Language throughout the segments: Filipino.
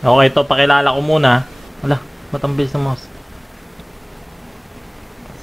Okay, ito, pakilala ko muna. Wala, matambil sa mouse.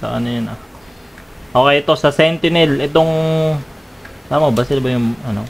Sa ano yun ah. Okay, ito sa Sentinel. Itong... Tama ba? Sila ba yung ano?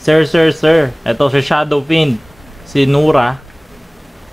Sir, sir, sir. Ito si Shadow Fiend. Si Nura.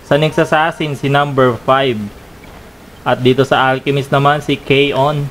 Sa Nyx Assassin, si number 5. At dito sa Alchemist naman, si Kaon.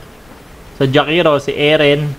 Sa Jakiro, si Eren.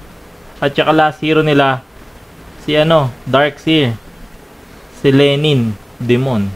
At saka last hero nila, si ano, Darkseer. Si Lenin, Demon.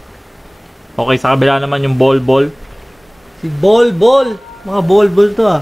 Okay, sa kabila naman yung Bol Bol. Si Bol Bol. Mga Bol Bol to ah.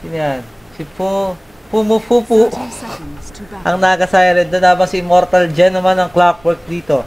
Sino yan? Si Po... Pumufupu. 30 seconds to battle. Ang naga-silent doon tapos si Immortal Gen naman ang clockwork dito.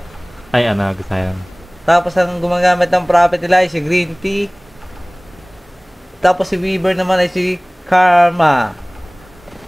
Ay, ano, sayang. Tapos ang gumagamit ng prophet nila ay si Green Tea. Tapos si Weaver naman ay si Karma.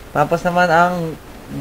Tapos naman ang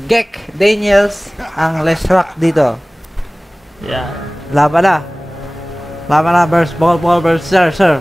Gek Daniels ang Leshrak dito. Yeah. Laban na. Laban na versus ball ball versus sir sir.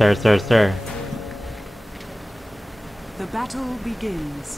Sir, sir, sir. The battle begins.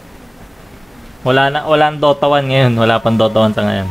Wala na, wala ang Dota 1 ngayon. Wala pang Dota 1 sa ngayon.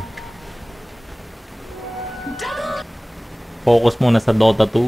Focus muna sa Dota 2.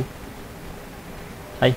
Ay.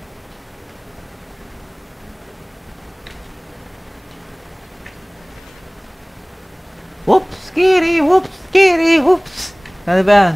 Whoops, skiri, whoops, skiri, whoops. Ano ba yan?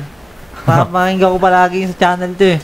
Pa pakinggan ko palagi sa channel to eh.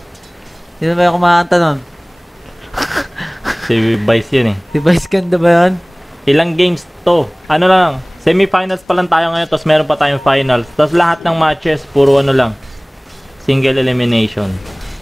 Sino ba yung kumakanta nun? Si Vice yun eh. Si Vice Ganda ba yan? Ilang games to? Ano lang, semifinals pa lang tayo ngayon, tapos meron pa tayong finals. Tapos lahat ng matches, puro ano lang, single elimination.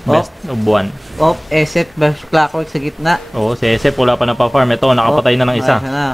Best of one. Off, SF versus Clockwork sa gitna. Oo, si SF wala pa na-perform. Ito, nakapatay na ng isa. Ayos na.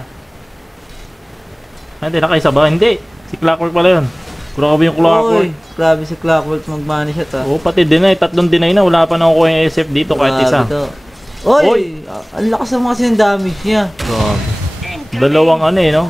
Ay, Hindi, nakaisa ba? Hindi. Si Clockwork pala yun. Grabe yung Clockwork. Uy, grabe si Clockwork mag-manage siya to. Oo, pati deny. Tatlong deny na. Wala pa nakukuha yung SF dito kahit Grabe isa. to. Uy! Uy! ah, Ang lakas naman kasi ng damage niya. Grabe. Dalawang ano eh, no?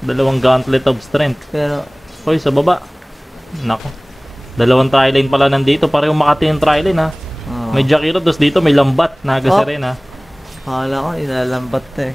Dalawang gauntlet of strength. Pero, Hoy, sa baba. Nako. Dalawang triline pala nandito. Pareho Makati yung triline ha. oh, May Jakiro, tapos dito may lambat. Naga Oh. rin ha. Akala ko, inalambat to eh.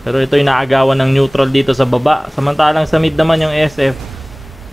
Pero ito yung naagawan ng neutral dito sa baba. Samantalang sa mid naman yung SF.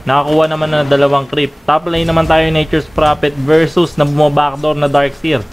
Nakakuha naman na dalawang creep. Top lane naman tayo yung Nature's Prophet versus na bumabackdoor na Darkseer.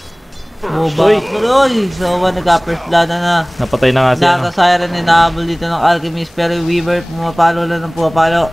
Uy! Uy! So, ba nagka-first blood na na. Napatay na nga si ano. Naka siren inahabol dito ng Alchemist pero yung Weaver pumapalo lang ng pumapalo.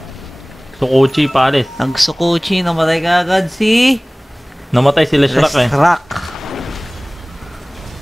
Sukuchi paalis. Ang Sukuchi namatay kagad si... Namatay si Leshrak eh. Resrak.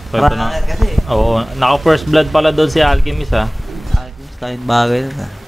So, ito na. Kasi. Oo, naka first blood pala doon si Alchemist ha. Alchemist kahit bagay na.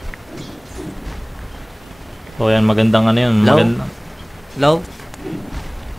So yan, magandang ano yun. Low? Maganda. Low?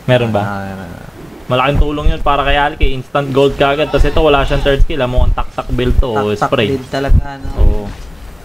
Meron ba? Ah. Malaking tulong yun para kay Alki. Instant gold kagad. Tapos ito, wala siyang third skill. Amo ang tak-tak build to. o Tak-tak spray. build talaga ano. Oo.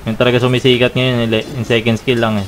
Yung talaga sumisikat ngayon. Yung second skill lang eh.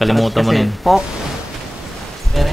Kalimutan mo na yun. Pok. Pero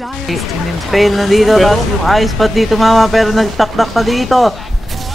Dire in-impale na dito. Tapos yung ice pa dito mama. Pero nagtaktak na dito.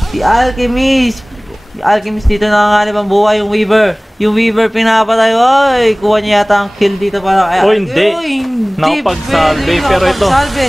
Si Alchemist. Alchemist dito nanganganib ang buhay yung Weaver. Yung Weaver pinapatay. Oy, kuha niya yata ang kill dito para kay Oh, hindi. Oy, hindi. Nakapagsalve, pero ito- nakapagsalve.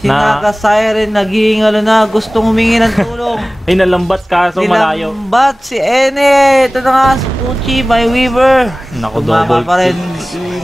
Si Na- Naka Siren naging ano na gustong humingi ng tulong. Ay, nalambat kaso malayo. Nilambat si Ene. Ito na nga si Pucci, my Weaver. Naku, Tumama double pa rin.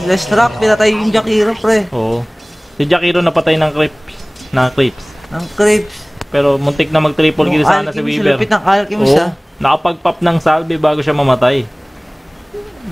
Lestrap, pinatay yung Jakiro, pre. Oo. Si Jakiro napatay ng creeps. Na creeps. Ng Crips. Pero muntik na mag-triple kill sana si Alchemist, Weaver. Lupit ng Alchemist, Oo. ah. Nakapag-pop ng salve bago siya mamatay.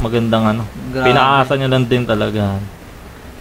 Magandang ano. Grabe. Pinaasa niya lang din talaga.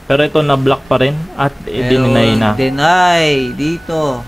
Pero ito na-block pa rin at i-deny na. Deny. Dito.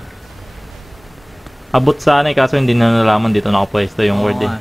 Abot sana eh, kaso hindi na nalaman dito nakapwesto yung word eh. Oo.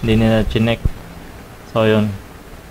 Hindi nila chinek. So yun.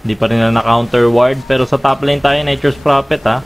Hindi pa rin na na-counter ward. Pero sa top lane tayo, Nature's Prophet ha.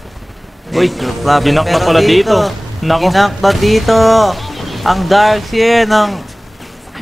Uy, Nature's Prophet. ginak na Pero pala dito. Nako. Ginak na dito. Ang Darkseer ng...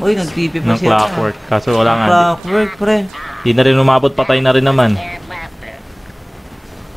Uy, nag-TP pa Ng siya. clockwork. Kaso wala nga. Clockwork, pre. Hindi na rin umabot, patay na rin naman.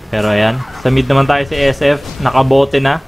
Pero ayan, sa mid naman tayo si SF, nakabote na.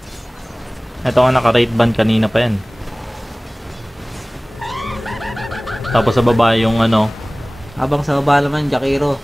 Ito nga naka-rate ban kanina pa yan. Tapos sa baba yung ano, Habang sa baba naman, Jakiro.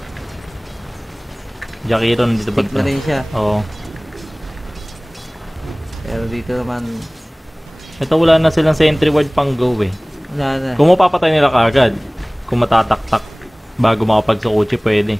Jakiro nandito pa Stick na rin siya. Oo. Pero dito naman, Ito wala na silang sentry ward pang go eh. Wala na. Kung mapapatay nila kagad, kung matataktak bago makapagsukuchi pwede.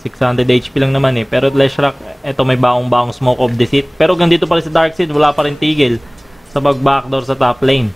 600 HP lang naman eh. Pero Leshrac, eto may baong-baong Smoke of Deceit. Pero ganito pa rin si Darkseid, wala pa rin tigil sa pag-backdoor sa top lane.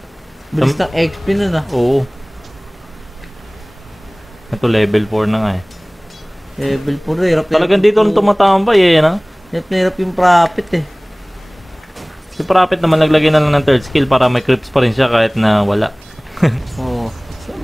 Bilis ng XP nun ah. Oo. Ito level 4 na nga eh. Level 4 eh. Hirap na Talagang dito lang tumatambay eh, no? Hirap na hirap yung profit eh. Si Prophet naman naglagay na lang ng third skill para may creeps pa rin siya kahit na wala. Oo.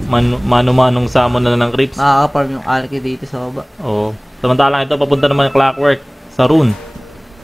Man mano-manong summon na lang ng creeps. Nakaka-farm yung Alki dito sa baba. Oo. Samantalang ito, papunta naman yung clockwork sa rune.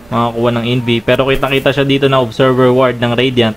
Makakuha ng NB. Pero kita-kita siya dito na observer ward ng Radiant.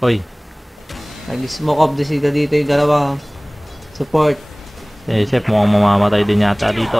Hoy, Nag-smoke of the sida dito yung dalawang support. eh, chef, mukhang mamamatay din yata dito.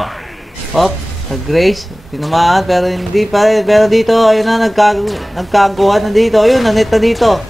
Op, nag-grace. Tinamaan pero hindi pa rin. Pero dito, ayun na, nagkag nagkaguhan na dito. Ayun, nanit na dito.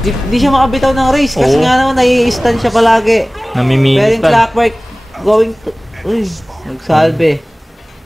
Di, di siya makabitaw ng race kasi Oo. nga naman nai-stun siya palagi. Pero Namimilis yung pa. clockwork going to... Uy, nagsalbe.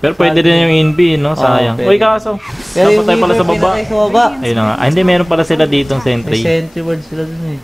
Pero pwede din yung NB, no? Sayang. pwede. Uy, kaso. Pero yung Napatay pala sa baba. pinatay sa baba. Ayun na nga. Ah, hindi, meron pala sila ditong May sentry. sentry ward sila dun eh.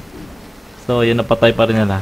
So, yun, napatay pa rin nila.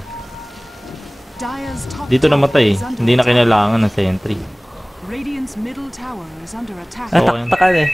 Dito namatay. Hindi na kinailangan ng sentry. Radiant's middle tower is under attack. Nataktakan eh.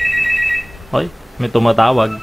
Hoy, may tumatawag.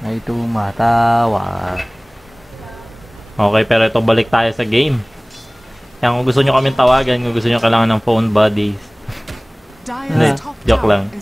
May tumatawa. Okay, pero ito balik tayo sa game. Kaya kung gusto nyo kaming tawagan, kung gusto nyo kailangan ng phone buddies, Hindi, joke lang.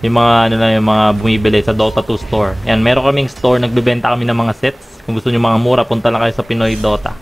yung mga ano lang yung mga bumibili sa Dota 2 store. Yan, meron kaming store, nagbebenta kami ng mga sets. Kung gusto nyo mga mura, punta lang kayo sa Pinoy Dota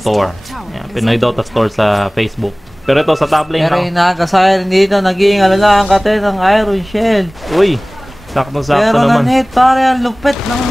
Store. Yan, Pinoy Dota. Store sa Facebook. Pero ito sa top lane Pero na. yung nakasiren dito, naging ano na ang kate ng Iron Shell. Uy, sakto-sakto Pero naman. nanit, pare, ang lupit ng nun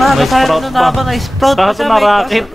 pa. naman. Ay, sprout pa Kaso siya. na may rocket.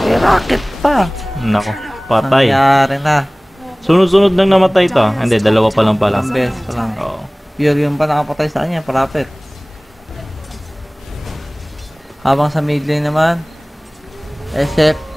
May rocket pa. Nako, patay. Nangyari na. Sunod-sunod nang namatay to. Hindi, dalawa pa lang pala. Ang best pa lang. Oo. Pure yung pa nakapatay sa kanya, profit. Habang sa mid lane naman, SF.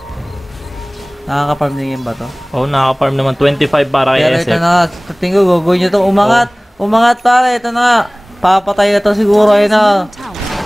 Nakaka-farm din yung ba to? Oh, nakaka-farm naman 25 para kay Pero ito SF. na, sa tingin ko, gagawin nyo to. Umangat! Umangat pare, ito na nga. Papatay na to siguro, ayun na.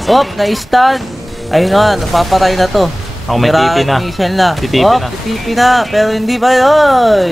Op, na-stun. Ayun na, napapatay na to. Ako may TP na. Michelle na. Titipi na. titipi na. Pero hindi pa rin. Oy!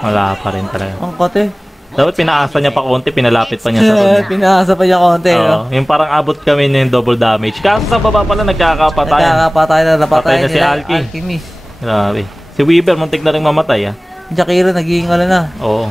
Wala pa rin talaga. Ang kote. Dapat pinaasa niya pa konti, pinalapit pa niya sa kanya. Pinasa pa niya konti. no? Oo, yung parang abot kami ng double damage. Kaso sa baba pala nagkakapatayan. Nagkakapatay na. Napatay Patay na si. Alki. Alchemist. Grabe. Si Weaver, muntik na rin mamatay ah. Jakiro, naging ano na. Oo.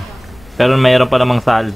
Pero mayroon pa namang salve.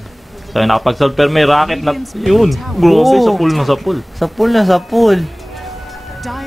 So nakapag-solve pero may rocket na yun. Grosse sa Oo. pool na sa pool. Sa pool na, sa pool.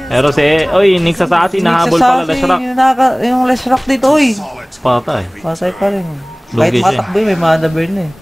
Pero si, oy, Nick Sasasi, nahabol pala Nagsasabi. Yung, naka, yung Leshrac dito, uy. Patay. Patay pa rin. Lugi Kahit siya. matakbo yun, may mana burn na eh.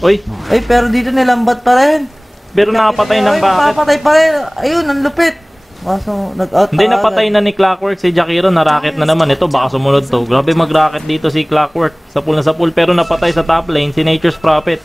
Oy, Ay, pero dito nilambat pa rin. pero nakapatay ng Ay, bakit? Papatay pa rin. Ayun, ang lupit. Kaso, nag-out Hindi, pa napatay na ni Clockwork si Jakiro, na-rocket na naman. Ito, baka sumunod to. Grabe mag-rocket dito si Clockwork. Sa pool na sa pool, pero napatay sa top lane si Nature's Prophet.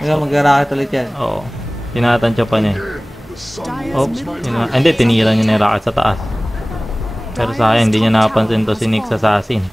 Hanggang mag-rocket ulit yan. Oo. Tinatansya pa niya. Oops. Yun Hindi, tinira niya na yung rocket sa taas. Pero sayang, hindi niya napansin to si Nick sa assassin.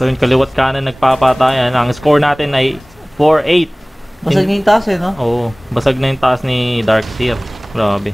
So yung kaliwat kanan nagpapatayan. Ang score natin ay 4-8. Basag niya yung taas eh, no? Oo, basag na yung taas ni Darkseer. Grabe.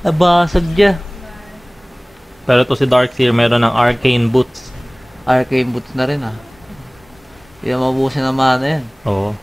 Nabasag niya. Pero to si Darkseer meron ng arcane boots. Arcane boots na rin ah. Hindi na mabusin ang mana yan. Oo.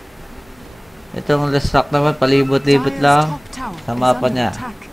Itong Leshrac naman, palibot-libot lang. Sa mapa niya. attack.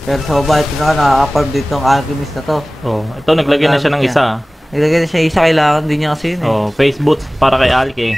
Pero sa baba, ito na nakaka-farm dito ang alchemist na to. Oo. Ito naglagay na siya ng isa. Nilagay na siya isa, kailangan din niya kasi yun eh. Oh, face boots para kay Alke.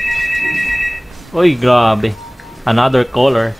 Uy, grabe. Another color.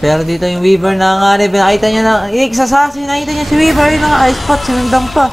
Pero dito yung Weaver na nga rin, nakita niya na, ik sa sasi, nakita niya si Weaver, yun na ice spot, sinundang pa.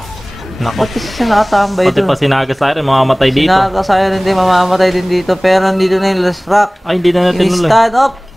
Nako. Pati siya nakatambay Pati doon. pa sinagas tayo rin, mamamatay dito. Sinakasaya rin din, mamamatay din dito, pero nandito na yung Leshrac. Ay, hindi na natin ulit. Ini-stand up!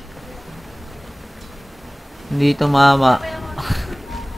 Hindi tumama.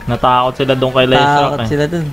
Natakot sila doon kay Leshrac Takot eh. sila dun.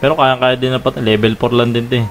Pero kaya-kaya din na pat level 4 lang din 'to eh.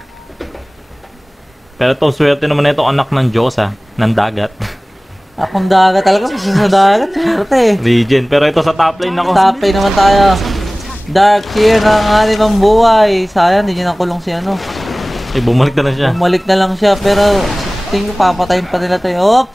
Pero to swerte naman na ito anak ng Diyos ah, ng dagat. Akong dagat talaga, kasi sa dagat, swerte eh. Legend. Pero ito sa top lane ako. Top lane naman tayo. Dark tier ng ating buhay. Sayang, hindi niya nakulong si ano. Eh, bumalik na lang siya. Bumalik na lang siya, pero tingin ko papatayin pa nila tayo. Op!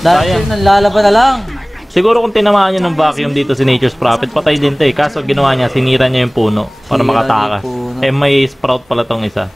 Dahil Sayang. sila nalalaban na lang. Siguro kung tinamaan niya ng vacuum dito si Nature's Prophet, patay din to eh. Kaso ginawa niya, sinira niya yung puno para Sinira makatakas. yung puno. Eh, may sprout pala tong isa.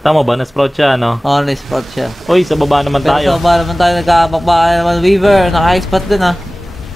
Tama ba? Na-sprout siya, no? Honest spot siya. Uy, sa baba naman Pero tayo. sa baba naman tayo nagkakapakbaka naman Weaver. Naka-spot dun ha.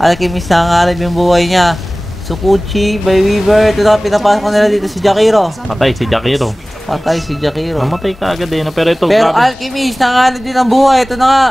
Alchemist na ang alib yung buhay niya. Sukuchi by Weaver. Ito na pinapasok nila dito si Jakiro. Patay si Jakiro. Patay si Jakiro. Namatay ka agad eh. No? Pero ito, Pero grabe. Alchemist na alib din ang buhay. Ito na nga.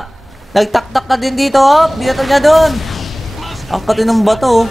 Nagtaktak na din dito. Oh. Binato niya doon. Ang pati ng bato. oh.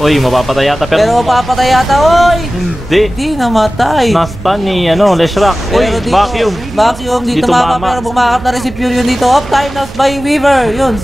Uy, mapapatay yata. Pero, Pero mapapatay yata. Oy! hindi. Hindi namatay. Na-stun ni, ano, Leshrak. Uy, dito, vacuum. Vacuum dito, Dito mama, mama. pero bumakap na rin si Furion dito. Off time lost by Weaver. Yun.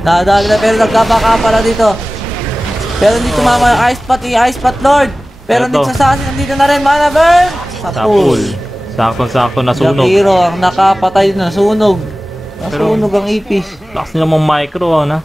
Nadali na pero nagkabaka pala dito. Pero dito mama yung Ice Pot, yung Ice Pot Lord. Pero Eto. dito sa Assassin, nandito na rin, mana burn. Sa pool. Sakto-sakto nasunog. Jakiro ang nakapatay na sunog. Nasunog ang ipis. Lakas nila mong micro, ano?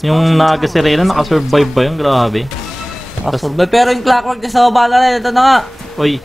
Yung is nakasurvive ba yun? Grabe. Absorbe. Pero yung clockwork niya sa baba na rin. Ito na nga. Uy,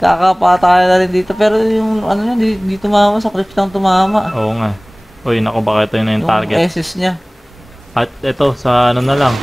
Kakapatay na rin dito. Pero yung ano yun, di, di tumama. Sa clips lang tumama. oo nga. Uy, naku, baka ito yun na yung Yung target. SS niya. At ito, sa ano na lang.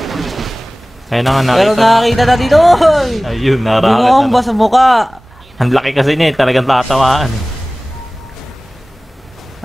Ayun na nga, Pero nakita. nakakita na dito. Oy! Ayun, narakit Bumomba na. sa mukha. Ang laki kasi niya, eh, talagang tatamaan. eh.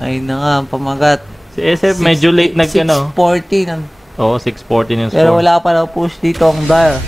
Ay na nga, ang pamagat. Si SF medyo late nag ano. 640 ng Oo, 614 yung Pero score. wala pa na push dito ang dial.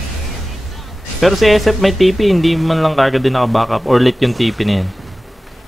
Pero si SF may TP, hindi man lang kagad din naka-backup or late yung TP niya.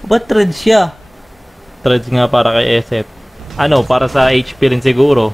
Ba't red siya? Threads nga para kay SF. Ano, para sa HP rin siguro.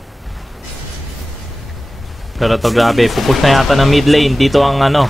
Pero to grabe, pupush na yata ng mid lane. Dito ang ano,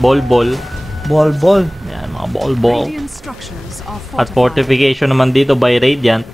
ball ball. Ball ball. Yan, mga ball ball. Radiant structures are At fortification naman dito by Radiant.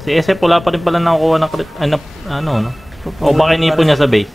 Si SF wala pa rin pala nakukuha ng crit, ano, ano, no? O baka inipon niya sa base?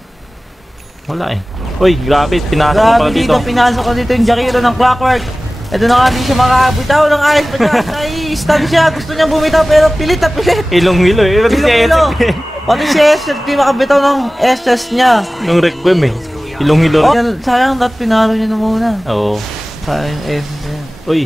Wala eh. Uy, grabe, pinasok na Grabe pala dito, dito. pinasok ko dito yung Jakiro ng clockwork. Ito na nga, di siya makakabitaw ng ice. Ba't siya, nai-stun siya. Gusto niyang bumitaw pero pilit na pilit. Ilong hilo eh. Pati si Ilo-ilo. SF eh. Pati si SF, di makabitaw ng SS niya. Nung requiem eh. Ilong hilo Oh, sayang dat pinalo niya na muna. Oo. Sayang SS niya. Uy,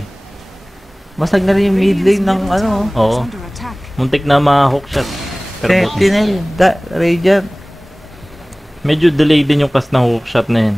Basag na rin yung mid lane ng ano. Oo. Muntik na ma-hook shot. Pero. Sentinel, da, Radiant. medyo delayed din yung cast ng hook shot na yun.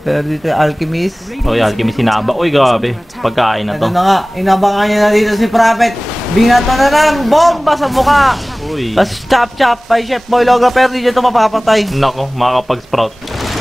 Pero dito yung Alchemist. Oh, yan, kimi sinaba. Uy, grabe. Pagkain na to. na nga, inabangan niya na dito si Prophet. Binato na lang, bomba sa mukha. Uy. Tapos chop chop by Chef Boy Loga pero hindi niya ito mapapatay. Nako, makakapag-sprout.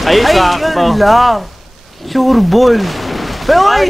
Ay, Ay, sakto. yun lang. Sure ball. Pero ay,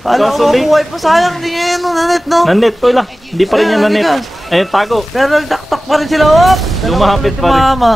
kala ko mabuhay pa sayang din niya yun, no, nanet no. Nanit, uy lang. Hindi pa rin Ayun, nanit. Ayun, tago. Pero nagtaktak pa rin sila, op. Lumapit pa rin. Mama.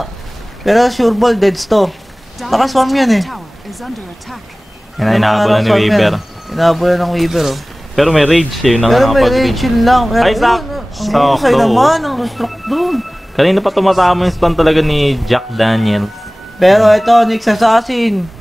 Pero sure ball, deads to. Nakaswarm yan eh. Yan na, inahabol na ni Weaver. Inahabol na ng Weaver, oh. Pero may rage eh, yun ang Pero may rage yun lang. Pero Ay, sak- Ang husay naman, ang restruct dun. Kanina pa tumatama yung stun talaga ni Jack Daniels. Pero ito, Nyx Assassin.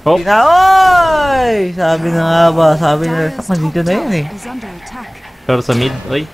Oh, Pinaoy! Sabi na nga ba, sabi na, nandito na yun eh. pero sa mid. Pero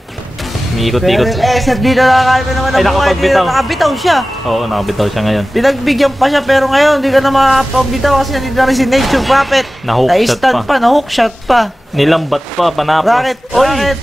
Umiikot-ikot. yung SF dito nakakalimutan naman ang buhay dito. nakapagbitaw. Nakabitaw siya. Oo, nakabitaw siya ngayon. Pinagbigyan pa siya pero ngayon hindi ka na makapagbitaw kasi nandito na rin si Nature Prophet. Na-hook shot pa. pa, na-hook shot pa. Nilambat pa, panapos. Rocket, Uy! rocket.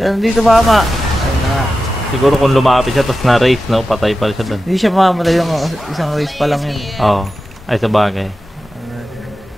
Yan dito mama. Ayun na. Siguro kung lumapit siya, tapos na-race, no? Patay pa siya doon. Hindi siya mamamatay yung isang race pa lang yun. Oo. Ay, sa bagay.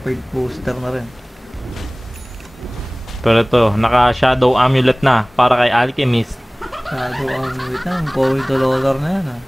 Third booster na rin. Pero ito, naka-shadow amulet na para kay Alchemist. Shadow ang wait na, going to loader na yan ah.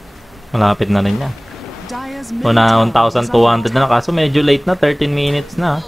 Malapit na rin niya. Una, tower is under 1,200 na. Kaso medyo late na, 13 minutes na.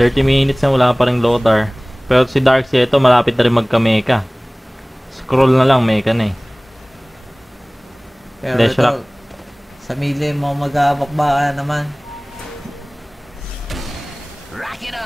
30 minutes na wala pa rin loader. Pero si Darkseid ito, malapit na rin magka-mecha. Scroll na lang, mecha na eh. Pero Dash ito, sa mili mo mag-aabakbaka naman.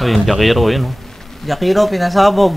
Uy, yung Jakiro, yun oh. Jakiro, pinasabog.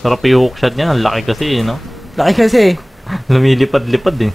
Sarap yung hook shot niya, ang laki kasi eh, no? Laki kasi. Lumilipad-lipad eh.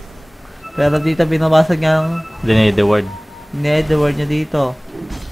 Pero dito binabasag niya ang Dinede word. Netherworld niya dito.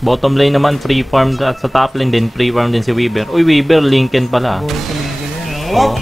Bottom lane naman, free farm at sa top lane din, free farm din si Weaver. Uy, Weaver, Lincoln pala. Lincoln yan. Oh.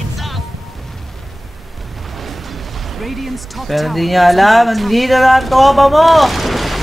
Top Pero hindi niya alam, hindi na lang tropa mo!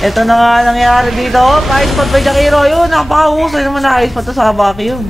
Ito na nga nangyari dito. Oh, ice pot by Jakiro. Yun, napakahusay naman na ice pot sa Abaki yun.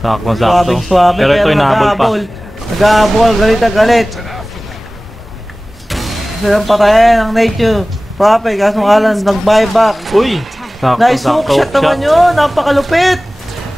Sakto, sakto. Swabing swabe, Pero ito inahabol pa. Naghahabol, galit na galit. Gusto lang patayin ang nature. Prophet, kaso nga lang, nag-buyback. Uy! Sakto, Nice hook shot naman yun, napakalupit.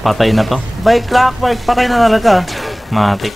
Patay na to. By clockwork, patay na talaga. Matik.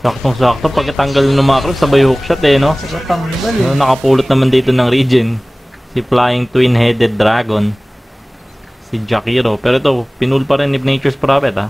Saktong sakto. Pagkatanggal ng mga crew, sabay hook shot eh, no? Natanggal So, eh. nakapulot naman dito ng region. Si Flying Twin-Headed Dragon. Si Jakiro. Pero ito, pinul pa rin ni Nature's Prophet, ha?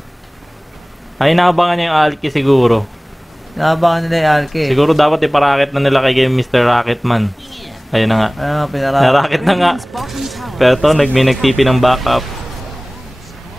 Ay, nakabangan niya yung Alki siguro. Naabangan nila yung Alki. Siguro dapat iparakit na nila kay Mr. Rocketman. Ayun na nga. Ano, pinara. Narakit na nga. Pero to, nag may nagtipi ng backup.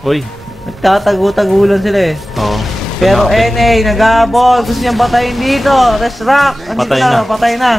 Uy. Nagtatago-tagulan sila eh. Oo. Pero. NA, naghahabol. Gusto niyang patayin dito. Rest rock. Andito Patay na. Patay na.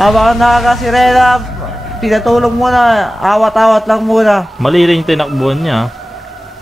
Habang nakaka si Rela, pinatulong muna. Awat-awat lang muna. Mali rin tinakbuhan niya.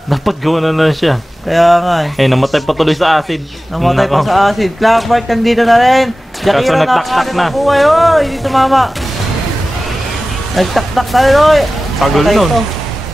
Dapat gawin na lang siya. Kaya nga eh. Eh, namatay pa tuloy sa acid. Namatay pa Nako. sa acid. Clockwork nandito na rin. Kaso nagtaktak nakakain na. ng buhay. Oy, hindi tumama. Nagtaktak na rin. Oy. Tagal Patay nun. to.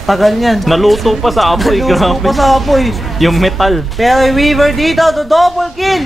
Tagal niyan. Naluto pa sa apoy, Luto grabe. pa sa apoy. Yung metal. Pero yung Weaver dito, do double kill.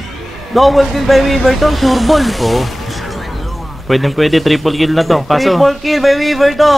Double kill by Weaver to, sureball. Oo. Pwede pwede triple kill na to. Kaso, Triple kill by Weaver to.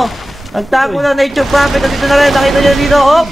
Nagtago na Nature Prophet dito na rin. Nakita niyo dito, oh.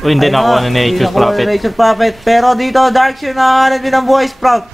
oh, hindi nakuha na Nature's Prophet. na Nature Prophet. Pero dito, Darkseer na din ang buhay Sprout.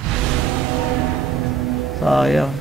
Sayang.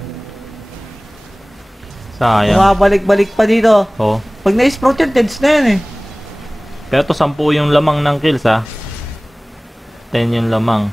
Sayang. Bumabalik-balik pa dito. Oo. Pag na-sprout yan, tens na yan eh. Pero to 10 yung lamang ng kills ha. 10 yung lamang.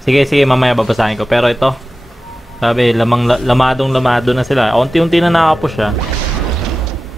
Sige, sige, mamaya babasahin ko. Pero ito, sabi, lamang, la- lamadong lamado na sila. Unti-unti na nakapush siya.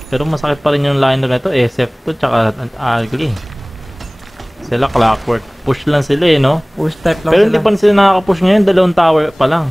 Pero masakit pa rin yung liner na ito. SF to, tsaka ugly. Sila clockwork. Push lang sila eh, no? Push type lang Pero sila. hindi pa sila nakakapush ngayon. Dalawang tower pa lang.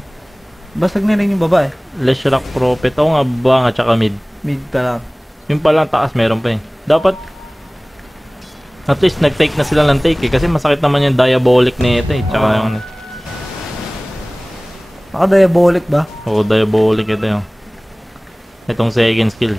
Basag na rin yung baba eh. Lesh Rock Prophet. Oo nga, baba nga, tsaka mid. Mid pa lang. Yung palang taas meron pa eh. Dapat at least nag-take na sila ng take eh. Kasi masakit naman yung diabolic na ito eh. Tsaka Oo. yung Naka-diabolic ba? Oo, diabolic ito yung itong second skill.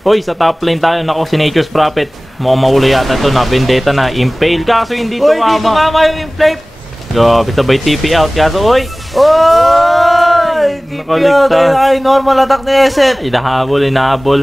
Hoy, sa top lane tayo. Nako, si Nature's Prophet. Mukhang mahuli yata ito na. Vendetta na. Impale. Kaso hindi Uy, di tumama. tumama yung inflate. Grabe, sabay TP out. Kaso, oy! Oy! TP out ay normal attack ni SF. Inahabol, inahabol.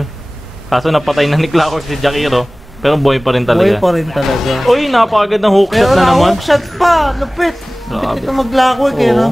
Kaso napatay na ni Clockwork si Jakiro. Pero buhay pa rin Buhay talaga. pa rin talaga. Uy, napakagad ng hook Pero shot na naman. na-hookshot pa. Lupit. Lupit ito mag-lackward eh, no?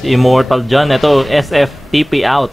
Si Immortal dyan. Ito, SF, TP out.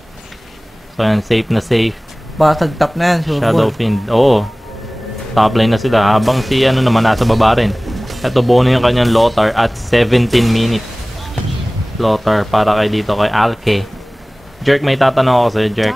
So yan, safe na safe. Basag top na yan, sure Shadow. Fiend. Oo. Top lane na sila. Habang si ano naman nasa baba rin. Ito, bono yung kanyang Lothar at 17 minutes. Lothar para kay dito kay Alke. Jerk, may tatanong ako sa'yo, Jerk.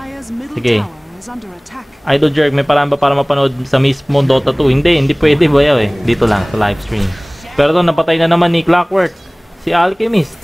Sige. Idol Jerk, may paraan ba para mapanood sa mismo Dota 2? Hindi, hindi pwede ba eh. Dito lang, sa live stream. Pero to, napatay na naman ni Clockwork. Si Alchemist.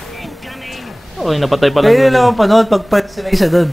Uy, napatay pa lang. Pwede nila. naman panood pag friends sila isa doon.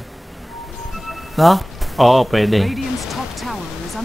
No? Oo, pwede.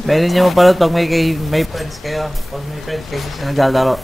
Pwede nyo mapanood pag may, kay, may friends kayo. Pag may friends kayo sa naglalaro.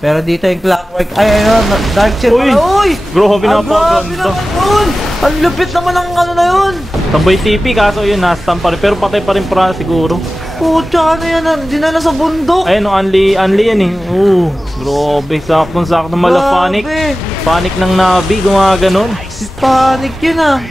Pero dito yung clockwork. Ay, ano, na- dark shield. Uy! pala. Uy! Grabe Ang grabe naman yun! Ang lupit naman ang ano na yun! Sabay TP, kaso yun, nastam pa rin. Pero patay pa rin para siguro. Pucha, ano yan? ah, Dinala sa bundok! Ayun, no, Anli, Anli yan eh. Oo, grabe. Saktong sakto mala panic. Panic ng Navi, gumaganon. Panic yun ah!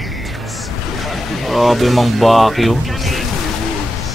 Grabe mang bakyo.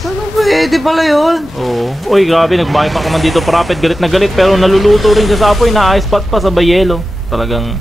Ano pwede pala yun? Oo. Uy, grabe, nagbahay pa ka man dito prophet. Galit na galit, pero naluluto rin siya sa apoy. Na-ice spot pa sa bayelo. Talagang,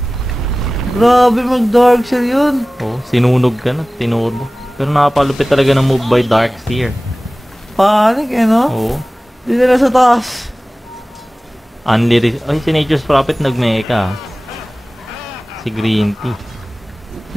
Grabe mag-dark shield yun! oh, sinunog ka na, tinurbo. Pero nakapalupit talaga ng move by Darkseer. Panic eh no? Oo. Dinala sa taas. Unli Ay, si Nature's Prophet nagmeka. Si Green Tea.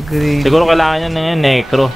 Green. Siguro kailangan niya yan, Necro.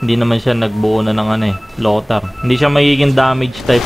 Hindi naman siya nagbuo na ng ano eh, Lothar. Hindi siya magiging damage type.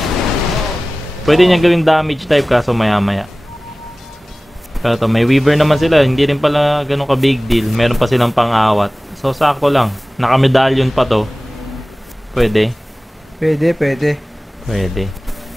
Pwede niya gawing damage type kaso maya maya. Pero to, may Weaver naman sila. Hindi rin pala ganun ka big deal. Meron pa silang pang-awat. So, sakto lang. Naka-medallion pa to. Pwede. Pwede, pwede. Pwede.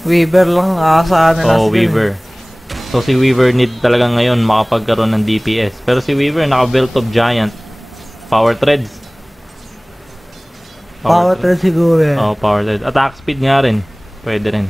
Weaver lang aasahan na lang Oh. Weaver. So si Weaver need talaga ngayon makapagkaroon ng DPS. Pero si Weaver naka belt of giant. Power treads. Power thread siguro yan. Oh, power tread. Attack speed nga rin. Pwede rin.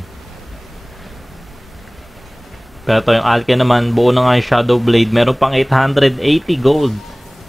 Pero ito yung Alke naman, buo na nga yung Shadow Blade. Meron pang 880 gold.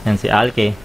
Yan si Alke.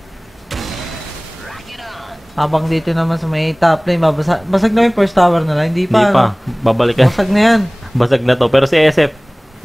Habang dito naman sa may top lane, babasa, basag na yung first tower na lang. Hindi Hindi pa. pa. ano? Babalikan. Basag na yan. Basag na to. Pero si SF,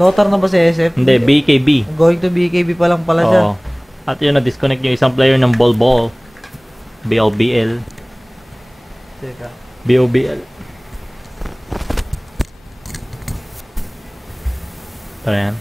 Lotar na ba si SF? hindi, BKB. Going to BKB pa lang pala siya. Oo. At yun, na-disconnect yung isang player ng Ball Ball. BLBL. Teka. BOBL. Ito yan.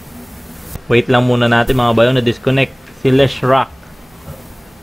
Wait lang muna natin mga bayo na disconnect si Les Rock.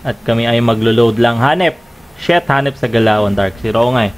At kami ay maglo-load lang. Hanep! Shit, hanep sa Galawan Dark Zero nga eh.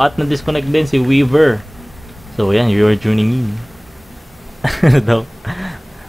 At na-disconnect din si Weaver. So yan, you're tuning in. Ano daw?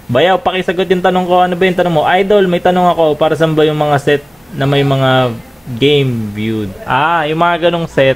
Bayaw, pakisagot yung tanong ko. Ano ba yung tanong mo? Idol, may tanong ako. Para saan ba yung mga set na may mga game viewed? Ah, yung mga ganong set.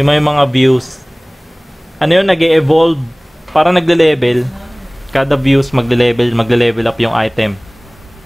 Yung may mga views. Ano yun? nag evolve Para nagle-level. Kada views magle-level, magle-level up yung item.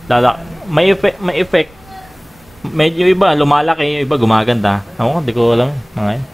Lala, may effect, may effect. Medyo iba, lumalaki, yung iba gumaganda. Ako, hindi ko alam. Mga yun.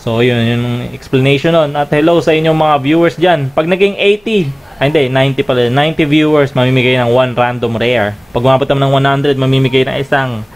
So, yun, yun yung explanation nun. At hello sa inyong mga viewers dyan. Pag naging 80, ay hindi, 90 pala. 90 viewers, mamimigay ng one random rare. Pag umabot naman ng 100, mamimigay ng isang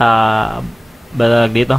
ah, balag dito.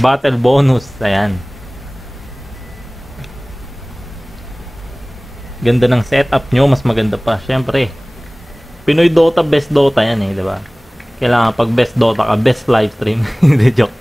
Battle bonus. Ayan. Ganda ng setup nyo, mas maganda pa. Siyempre, Pinoy Dota, best Dota yan eh, di ba? Kailangan pag best Dota ka, best live stream. Hindi, joke.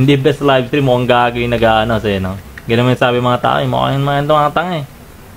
Hindi best live stream, mukhang gagawin na gaano sa'yo, no? Ganun mo yung sabi mga tao, eh, mukhang ito mga tanga eh.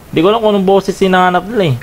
Hindi ko alam kung anong boses sinanap nila eh.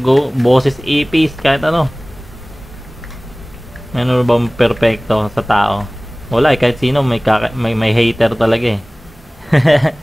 Go, boses EPs, kahit ano. Ano ba perfecto sa tao? Wala eh, kahit sino may, kaka- may, may hater talaga eh.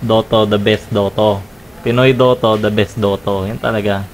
Doto, the best Doto. Pinoy Doto, the best Doto. Yan talaga.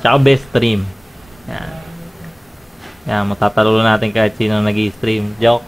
Tsaka best stream. Yan. Yan, matatalo natin kahit sino nag stream Joke.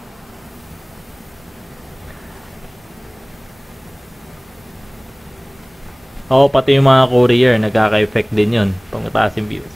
Oo, pati yung mga courier, nagkaka-effect din yun. Pag mataas yung views.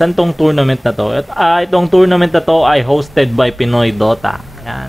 Saan tong tournament na to? At, ah, itong tournament na to ay hosted by Pinoy Dota. Yan.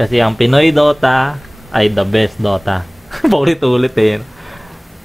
Kasi ang Pinoy Dota ay the best Dota. Paulit-ulit eh.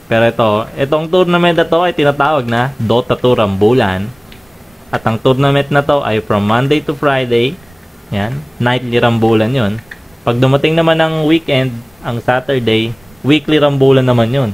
Pero ito, itong tournament na to ay tinatawag na Dota 2 Rambulan. At ang tournament na to ay from Monday to Friday. Yan, nightly rambulan yon. Pag dumating naman ang weekend, ang Saturday, weekly rambulan naman yon.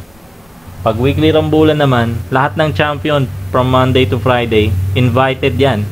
Pag weekly rambulan naman, lahat ng champion from Monday to Friday, invited yan.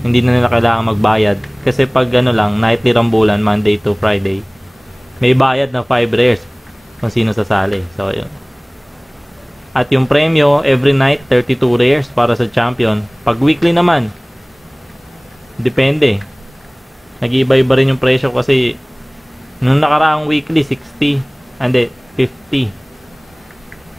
Hindi na nila kailangan magbayad. Kasi pag ano lang, nightly rambulan, Monday to Friday, may bayad na 5 rares kung sino sasali. So, yun. At yung premyo, every night, 32 rares para sa champion. Pag weekly naman, depende. Nag-iiba-iba rin yung presyo kasi nung nakaraang weekly, 60. Hindi, 50.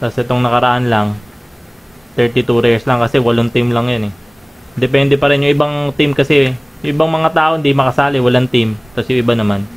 Tapos itong nakaraan lang, 32 rares lang kasi walong team lang yun eh. Depende pa rin yung ibang team kasi, yung ibang mga tao hindi makasali, walang team. Tapos yung iba naman,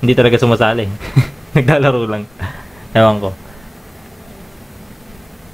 hindi talaga sumasali. Naglalaro lang. Ewan ko.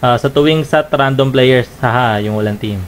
Ah, sa tuwing set random players, haha, yung walang team.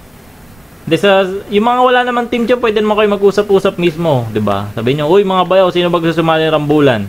Hindi sa yung mga wala naman team dyan, pwede naman kayo mag-usap-usap mismo, 'di ba? Sabihin niyo, "Uy, mga bayaw, sino ba gusto sumali ng rambulan?"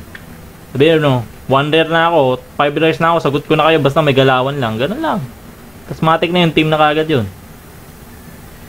Sabihin niyo, "One rare na ako, five rares na ako, sagot ko na kayo basta may galawan lang." Ganun lang. Tapos matik na yung team na kagad 'yun.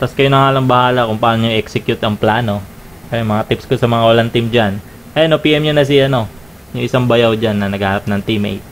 Tapos kayo na nga lang bahala kung paano nyo execute ang plano. Kaya mga tips ko sa mga walang team dyan. Ayun, no, PM nyo na si ano, yung isang bayaw dyan na naghahanap ng teammate.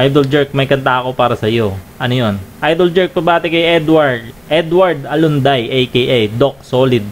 Idol Jerk, may kanta ako para sa iyo. Ano yon? Idol Jerk, pabati kay Edward. Edward Alunday, aka Doc Solid.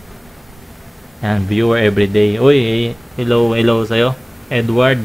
Yan, viewer everyday. Uy, hello, hello sa'yo. Edward.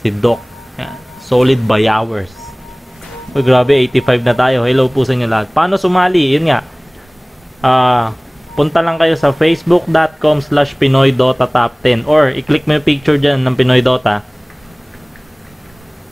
Si Doc. Yan, solid by hours. Uy, grabe, 85 na tayo. Hello po sa inyo lahat. Paano sumali? Yun nga. Ah, punta lang kayo sa facebook.com slash Pinoy Dota Top 10 or i-click mo yung picture dyan ng Pinoy Dota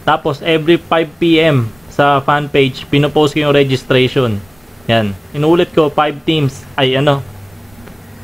tapos every 5 p.m. sa fan page, pinopost ko yung registration. Yan. Inuulit ko 5 teams. Ay ano.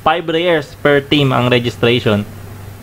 5 rares per team ang registration.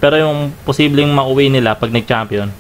Pero yung posibleng mauwi nila pag nag-champion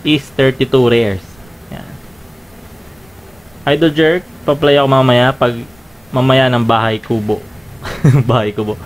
is 32 rares. Yan. Idol Jerk, pa-play ako mamaya pag mamaya ng bahay kubo. bahay kubo.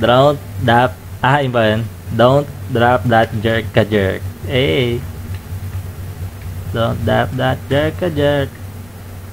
Don't drop, ah, iba yan. Don't drop that jerk ka jerk. Hey. Don't drop that jerk ka jerk.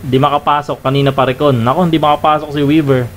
Hindi makapasok kanina pa Recon. Nako, hindi makapasok si Weaver.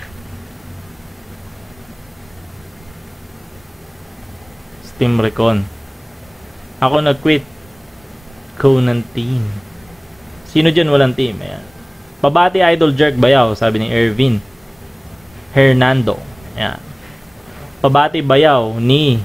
Steam Recon. Ako nag-quit. Conan team. Sino dyan walang team? Ayan. Pabati Idol Jerk Bayaw, sabi ni Ervin. Hernando. Ayan. Pabati Bayaw ni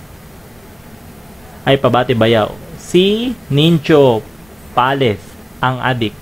ay pabati bayaw. Si Nincho Pales ang adik.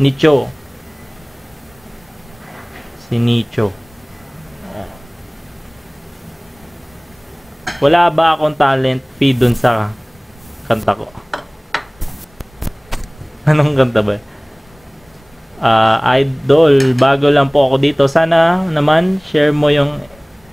Nicho. Si Nicho. Wala ba akong talent fee dun sa kanta ko? Anong kanta ba? Ah, idol, bago lang po ako dito. Sana naman share mo yung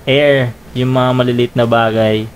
air, yung mga malilit na bagay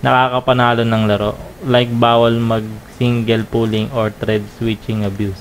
nakakapanalo ng laro. Like bawal mag single pulling or thread switching abuse.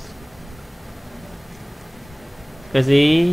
Kasi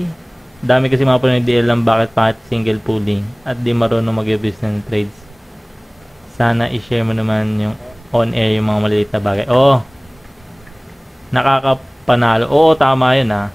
dami kasi mga panoy di alam bakit bakit single pulling at di marunong mag-abuse ng trades. Sana i-share mo naman yung on air yung mga maliliit na bagay. Oo. Nakakapanalo. Oo, tama yun ah.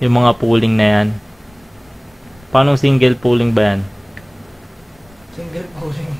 Yung mga pulling na yan. Paano single pulling ba yan? Single pulling.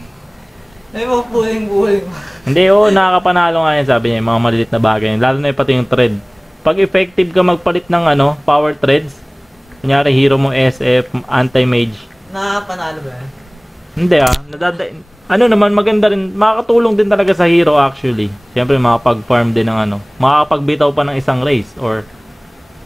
Ay, mga pulling-pulling. Hindi, oo, nakakapanalo nga yan, sabi niya, yung mga malilit na bagay. Lalo na yung pati yung thread. Pag effective ka magpalit ng ano, power threads, kunyari hero mo SF, anti-mage, Nakapanalo ba? yan? hindi ah, nadada ano naman, maganda rin, makakatulong din talaga sa hero actually. Siyempre, makapag-farm din ng ano, makakapagbitaw pa ng isang race or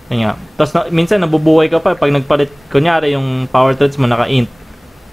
yun nga. Tapos na, minsan nabubuhay ka pa pag nagpalit, kunyari yung power threads mo naka-int,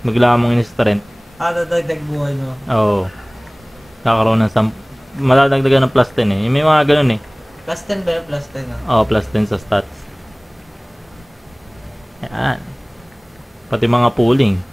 magla mong in-strength. Ah, dadagdag buhay mo. Oo. Kakaroon ng sam madadagdagan ng plus 10 eh. May mga ganun eh. Plus 10 ba? Plus 10 ah. Oo, plus 10 sa stats. Yan. Pati mga pooling.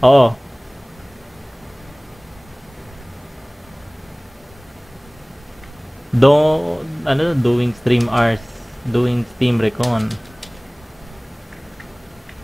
Oo. Do, ano, doing stream hours, doing Steam Recon.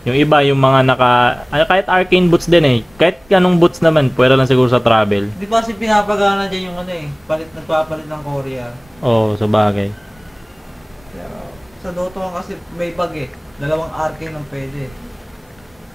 Yung iba, yung mga naka, ano, kahit arcane boots din eh. Kahit anong boots naman, pwede lang siguro sa travel. Di ba kasi pinapagana dyan yung ano eh, palit, nagpapalit ng Korea. Oo, sa bagay. Pero sa Dota kasi may bag eh. Dalawang arcane ang pwede.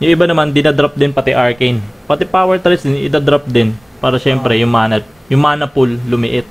Yung iba naman, dinadrop din pati arcane. Pati power traits din, idadrop din. Para syempre, yung mana, yung mana pool, lumiit.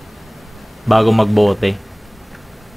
Bago magbote.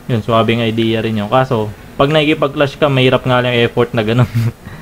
Yun, swabing idea rin yun. Kaso, pag nakikipag-clash ka, mahirap nga lang effort na ganun.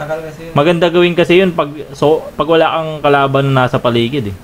Maganda gawin kasi yun pag, so, pag wala kang kalaban na nasa paligid eh.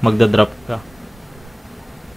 Magdadrop ka.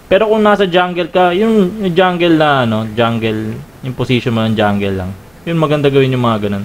Pero kung nasa jungle ka, yung, yung jungle na ano, jungle, yung position mo ng jungle lang. Yun maganda gawin yung mga ganun.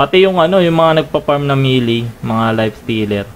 Pati yung ano, yung mga nagpa-farm na melee, mga life stealer.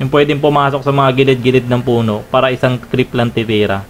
Yung pwedeng pumasok sa mga gilid-gilid ng puno para isang creep lang titira.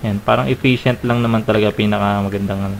Yan, parang efficient lang naman talaga pinaka magandang ano.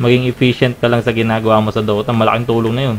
Maging efficient ka lang sa ginagawa mo sa Dota, malaking tulong na yun.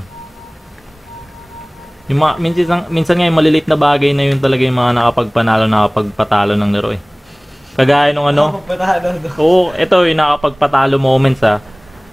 Yung mga, minsan, minsan nga yung malilit na bagay na yun talaga yung mga nakapagpanalo, nakapagpatalo ng laro eh. Kagaya nung ano, Pagpatalo do. Oo, ito yung nakapagpatalo moments ha.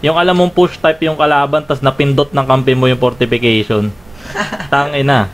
Yung alam mong push type yung kalaban, tas napindot ng kampi mo yung fortification. Tangin na.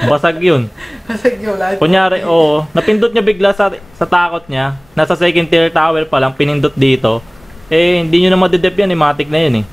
Basag yun. Kasi yung lahat. Kunyari, oo, napindot niya bigla sa, sa takot niya. Nasa second tier tower pa lang, pinindot dito. Eh, hindi nyo na madedep yan, eh, matik na yun eh.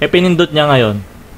Eh, pinindot niya ngayon.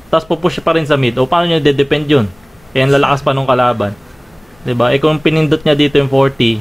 Tapos pupush pa rin sa mid. O, paano nyo dedepend yun? Eh, lalakas pa nung kalaban. 'Di ba? Eh, kung pinindot niya dito yung 40,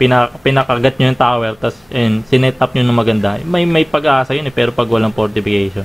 pina, pinakagat nyo yung tower, tapos, ayun, sinet up nyo ng maganda. May, may pag-asa yun eh, pero pag walang fortification.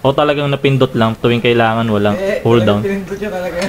O talagang napindot lang, tuwing kailangan, walang Eh, cooldown. Pinindot yun talaga.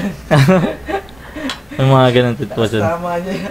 Yung mga ganun sitwasyon. Tama niya.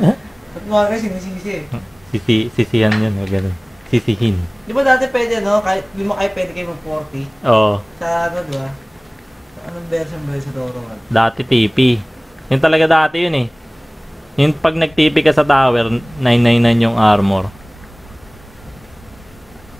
At mga kasi sinisisi eh. Sisi, sisihan yun, o ganun. Sisihin. Di ba dati pwede no? Kahit di mo kayo pwede kayo mag-40. Oo. Sa ano ba? Sa anong version ba yun sa 1? Dati TP. Yun talaga dati yun eh. Yung pag nag-TP ka sa tower, 999 yung armor.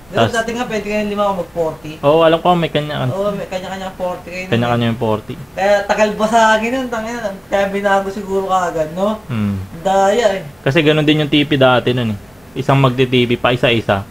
Pero Tas- dati nga pwede kayo lima ako mag-40. Oo, alam ko may kanya Oo, may kanya-kanya 40 kayo. nun. kanya-kanya yung 40. Kaya tagal ba sa akin nun, tangina. Kaya binago siguro kaagad, no? Hmm. Daya eh. Kasi ganun din yung TP dati nun eh. Isang magti-TP pa isa-isa.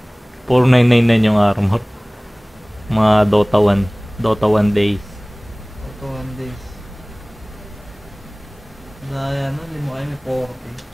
Puro 999 yung armor. Mga Dota 1. Dota 1 days. Ito one days. Daya nun, lima kayo may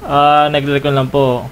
40. Ah, nagre-recon lang po.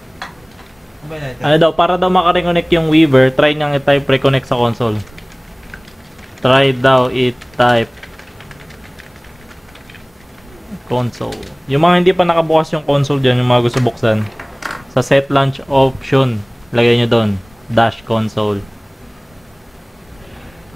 Ano? Ano daw, para daw makareconnect yung Weaver, try niyang i-type reconnect sa console. Try daw i-type console. Yung mga hindi pa nakabukas yung console dyan, yung mga gusto buksan, sa set launch option, lagay nyo doon, dash console.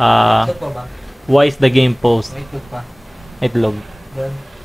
Ah, ba? why is the game post? May ito pa. Itlog. Doon.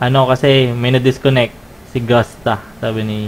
Ano kasi, may na-disconnect si Gusta, sabi ni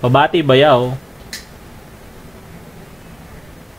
Pabati bayaw.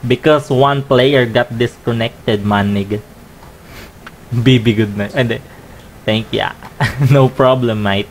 Because one player got disconnected, manig. BB good night. Hindi. Thank ya. no problem, mate.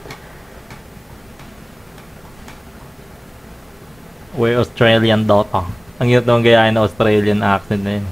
We're Australian Dota. Ang hirap naman gayahin na Australian accent na yun.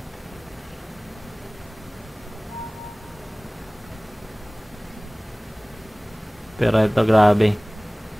Pero ito grabe.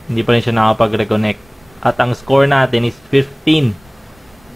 Hindi pa rin siya nakapag-reconnect. At ang score natin is 15.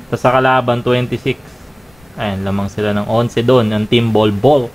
Tapos sa kalaban 26. Ayan, lamang sila ng 11 doon. Ang team Ball Ball.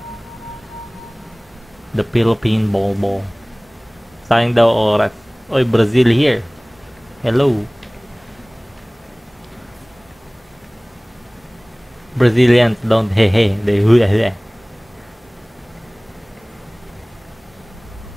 The Philippine Ball Ball. Sayang daw oras. Oy, Brazil here. Hello. Brazilians don't hehe. They hula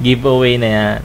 Giveaway na yan.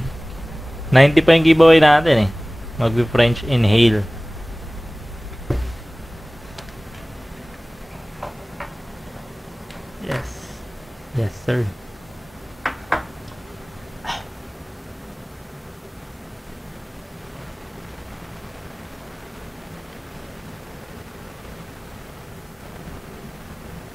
90 pa yung giveaway natin eh. Mag-French inhale. Yes. Yes, sir.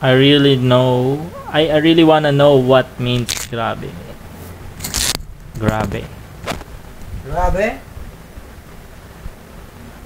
I really know I, I really wanna know what means grabe. Grabe. Grabe.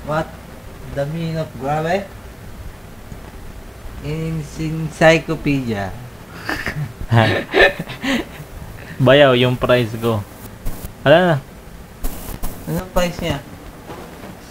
What the meaning of grabe? In encyclopedia. Bayaw yung price ko. Ala na, Anong price niya?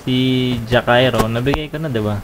si Jakairo, nabigay ko na, 'di ba?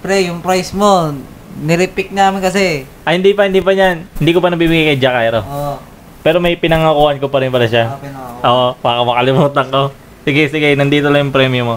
Pre, yung price mo, nirepick namin kasi. Ay hindi pa, hindi pa niyan. Hindi ko pa nabibigay kay Jakairo. Oo. Pero may pinangakuan ko pa rin pala siya. Open ako. Oo, baka makalimutan ko. Sige, sige, nandito lang yung premium mo.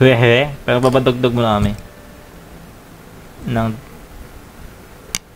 Hehe, pero papadugdog mo na kami. Ng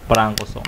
Franco song.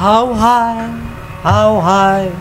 How high? How high?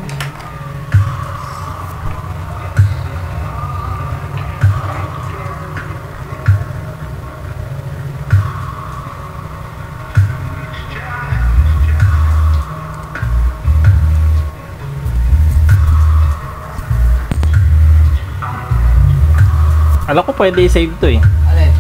Alam ko pwede i-save to eh. Alin?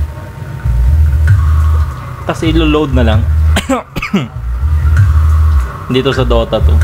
Tapos ilo-load na lang. Dito sa Dota to.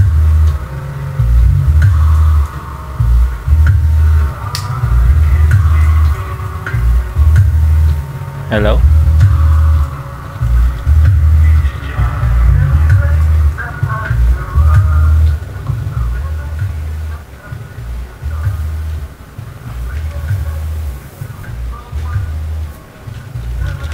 Hello?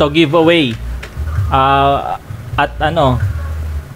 Ito giveaway. Ah, at ano,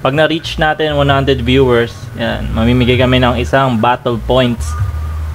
pag na-reach natin 100 viewers, yan, mamimigay kami ng isang battle points.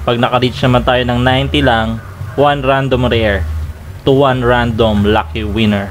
Pag naka-reach naman tayo ng 90 lang, one random rare to one random lucky winner.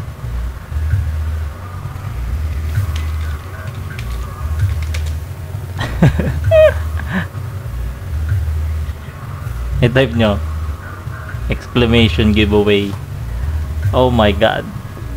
I-type nyo. Exclamation giveaway. Oh my god.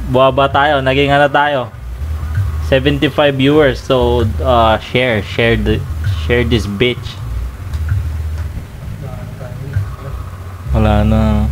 Buwaba tayo. Naging ano tayo. 75 viewers. So, uh, share. Share the, share this bitch. Wala na.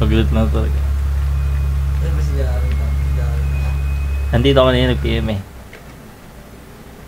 Saglit na talaga. Ano. Nandito ako kanina nag-PM eh.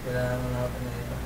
Kailangan mo natin na ito.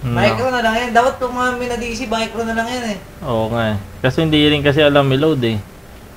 No. Micro na lang yan. Dapat kung mga minadisi, micro na lang yan eh. Oo nga eh. Kasi hindi rin kasi alam i-load eh.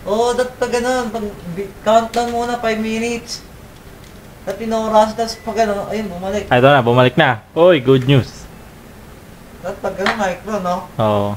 Oo, dapat pag ganun, pag bi- countdown muna 5 minutes. Tapos pinoras, tapos pag ano, ayun, bumalik. Ay, ito na, bumalik na. Uy, good news. Dapat pag ganun, micro, no? Oo.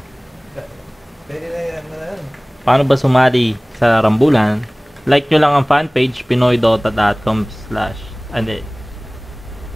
Pwede na yan, ano na yun. Paano ba sumali sa Rambulan? Like nyo lang ang fanpage, pinoydota.com slash, hindi,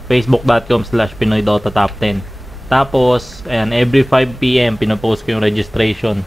facebook.com slash pinoydota top 10. Tapos, ayan, every 5pm, pinopost ko yung registration.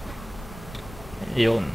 Yun.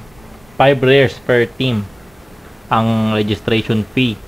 5 rares per team ang registration fee.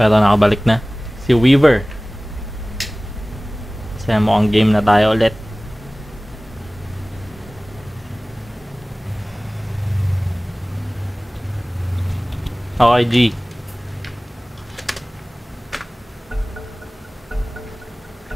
Pero nakabalik na. Si Weaver. Kasi mo ang game na tayo ulit. Okay, G.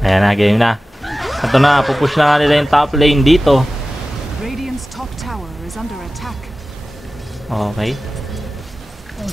Ayan na, game na. Ito na, pupush na nga nila yung top lane dito. Radiant's top tower is under attack. Okay.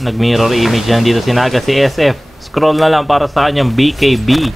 Nag-mirror image na dito si Naga, si SF. Scroll na lang para sa kanyang BKB.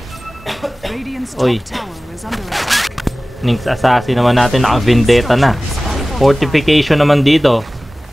Oy. tower is under attack. Nings Assassin naman natin, naka-vendetta na. Fortification naman dito.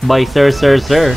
By Sir Sir Sir.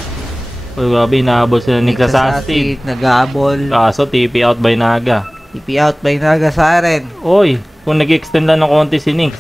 Uy, grabe, inaabot sila Nings Assassin. Nag-aabol. Kaso, TP out by Naga. TP out by Naga Siren. Oy, kung nag-extend lang ng konti si Nix,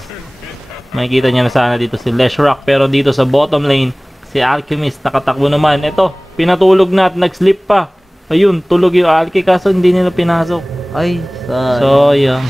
makikita niya na sana dito si Leshrock. Pero dito sa bottom lane, si Alchemist nakatakbo naman. Ito, pinatulog na at nag-sleep pa. Ayun, tulog yung Alki kaso hindi nila pinasok. Ay, sayang. So, yeah.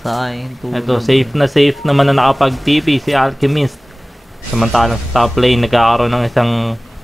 sayang tulog. Ito, safe na safe naman na nakapag-TP si Alchemist. Samantalang sa top lane, nagkakaroon ng isang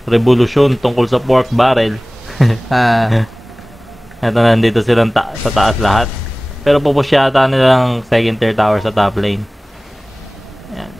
revolusyon tungkol sa pork barrel. Ah, Ito nandito silang ta- sa taas lahat. Pero pupush yata nilang second tier tower sa top lane. Ayan.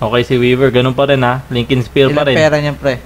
Okay si Weaver, ganun pa rin ha. Lincoln Spear pa ilang rin. pera niyan, pre?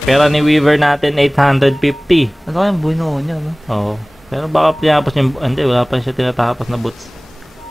Pera ni Weaver natin 850. Ano kayang buno niya, no? Oo. Pero baka pinapos yung... Hindi, wala pa siya tinatapos na boots.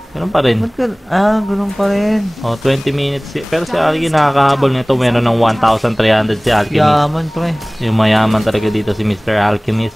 Ganun pa rin. Ba't gan- Ah, ganun pa rin. Oh, 20 minutes. si- Pero si Alki nakakahabol nito. Meron ng 1,300 si Alchemist. Yaman, pre. Yung mayaman talaga dito si Mr. Alchemist.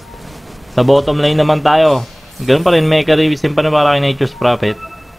Sa bottom lane naman tayo. Ganun pa rin, Mecha Revisim pa na para kay Nature's Prophet.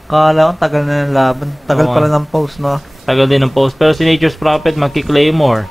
Kala ko, tagal na ng laban. Tagal Oo. pala ng post, no? Tagal din ng post. Pero si Nature's Prophet magki-claymore.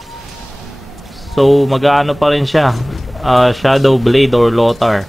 So, mag-ano pa rin siya. Ah, Shadow Blade or Lothar.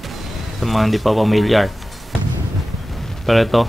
Sa mga hindi pa familiar. Pero ito,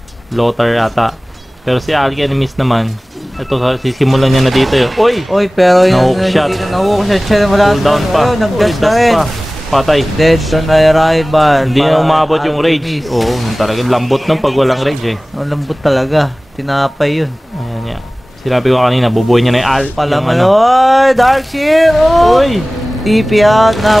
Lothar ata. Pero si Alchemist naman, ito, sisimulan niya na dito yun. Uy! Oy, pero yun, Na-hook shot. na na-hook shot siya. Wala Cooldown pa. Ayun, Uy, nag-dash na dash rin. pa. Patay. Dead on arrival. Hindi na umabot yung rage. Oo, yun talaga. Lambot nung pag walang rage eh. Ang lambot talaga. Tinapay yun. Ayan yan. Sinabi ko kanina, bubuhay niya na yung al. Pala yung man, ano. oy! Dark Shield! Oh! Uy! TP out na.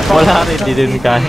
Wala rin, di din kaya.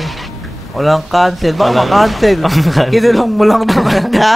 Walang cancel. Baka Walang- ma-cancel. Walang- Kinulong mo lang naman na.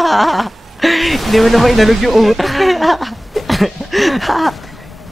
Hindi mo naman inalog yung utak.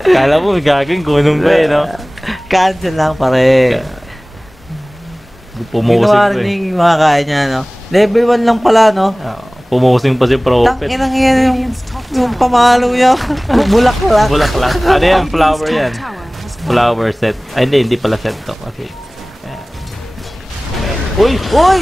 Kala mo, gagawin gunong ba eh, no? Cancel lang pare. Pumusing Ginawa pa rin eh. yung mga kaya niya, no? Level 1 lang pala, no? Ah, Pumusing pa si Prophet. Tangin ang yan yung, yung pamalo niya. Bulak-bulak. Bulaklak. Ano yan? Flower yan. Flower set. Ay, hindi, hindi pala set to. Ayan. Uy! Uy!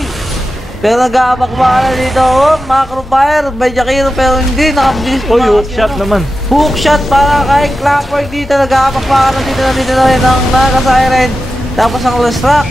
Pero nag-aabak ba na dito? Oh, macro fire. May Jakiro pero hindi. Nakabilis pa Uy, hook shot naman. Hook shot para kay Clockwork dito. Nag-aabak pa na dito na dito na rin ang Naga Siren. Tapos ang Lustrak.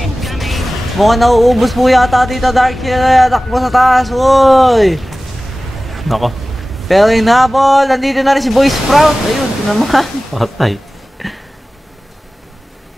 Mukhang nauubos po yata dito. Dark na takbo sa taas. Uy! Nako, Pero inabol. Nandito na rin si Boy Sprout. Ayun, ito naman. patay.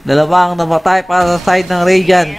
Dalawang namatay para sa side ng Radiant.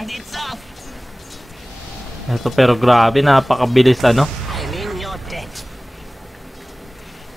Ito pero grabe, napakabilis ano.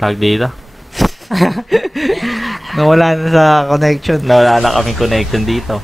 Tag dito. Nawala na sa connection. Nawala na kaming connection dito.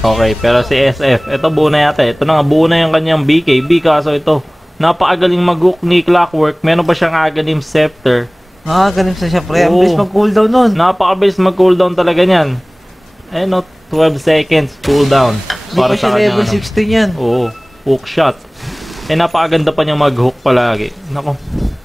Okay, pero si SF, ito buo na yata. Ito na nga, buo na yung kanyang BKB. Kaso ito, napakagaling mag-hook ni Clockwork. Meron pa siyang agalim scepter. Ah, ganun sa siya, pre. Ang Oo. bilis mag-cooldown nun. Napakabilis mag-cooldown talaga niyan. Eh no, 12 seconds cooldown. Hindi pa siya sa kanya, level ano. 16 yan. Oo, hook shot. Eh napakaganda pa niya mag-hook palagi. Nako,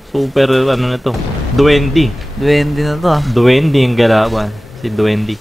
super ano nito. Duwendi. Duwende na to ah. Duwendi yung galawan. Si Duwendi.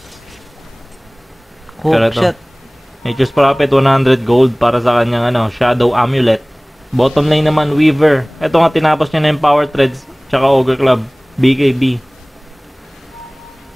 Hook Pero ito. shot. Nature's Prophet 100 gold para sa kanyang ano, Shadow Amulet. Bottom lane naman Weaver. Ito nga tinapos niya na yung Power Threads tsaka Ogre Club. BKB.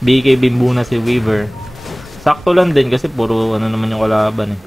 BKB muna si Weaver. Sakto lang din kasi puro ano naman yung kalaban eh.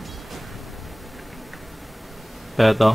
Pero ito.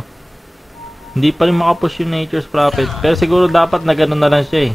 Hindi pa rin makapush yung Nature's Prophet. Pero siguro dapat na ganun na lang siya eh.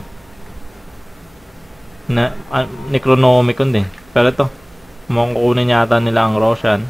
Na, uh, Necronomicon din. Pero ito. Mukhang kukunin yata nila ang Roshan.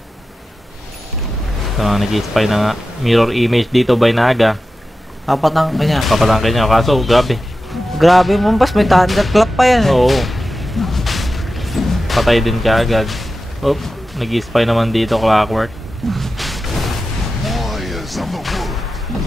So, nag-spy na nga. Mirror image dito by Naga. Apat ang kanya. Papatangkin niya. Kaso, grabe. Grabe mo, pas may thunderclap pa yan. eh. Oo. Patay din kaagad. Oop. Nag-spy naman dito clockwork.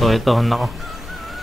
So, ito. Nako.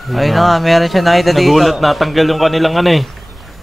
Ayun na nga, meron siya nakita dito. Nagulat natanggal yung kanilang ano eh.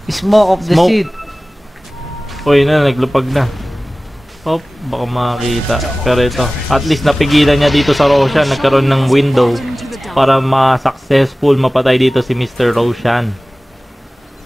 Smoke of the Smoke. seed. Uy na, naglupag na. Op, baka makakita. Pero ito, at least napigilan niya dito sa Roshan. Nagkaroon ng window para ma-successful mapatay dito si Mr. Roshan.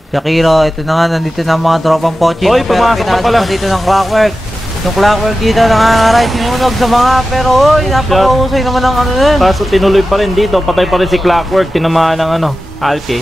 Shakiro, ito na nga, nandito na ang mga tropang poaching. Oy, pero pumasok na pala. dito ng clockwork. Yung clockwork dito nangangaray, sinunog sa mga, pero oy, napakahusay naman ng ano nun. Kaso tinuloy pa rin dito, patay pa rin si Clockwork, tinamaan ng ano, Alke.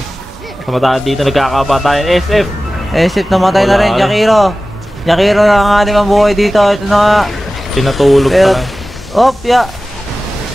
Kamatahan dito, nagkakapatayan. SF! Esip namatay na Wala rin. Shakiro. Shakiro na nga limang buhay dito, ito na nga. Tinatulog Pero, pa lang. op, ya.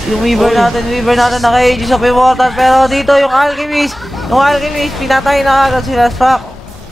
Yung Weaver Oy. natin, Weaver natin naka-Aegis of Immortal, pero dito yung Alchemist, yung Alchemist, pinatay na agad sila Struck.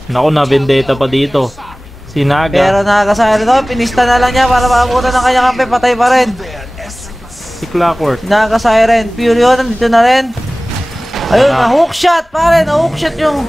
Naku, na vendetta pa dito. Si Naga. Pero nakakasaya rin, pinista na lang niya para maabutan ng kanyang kampi, patay pa rin. si Clockwork. Nakaka-siren. Furio, nandito na rin. Ayun, Ah. na hook shot, pare, na hook shot yung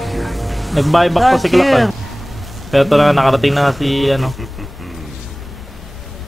Nag-buyback pa si Dark Clock. Year. ah. Pero ito na nga, nakarating na nga si, ano,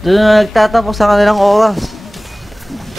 Doon na nagtatapos sa kanilang oras.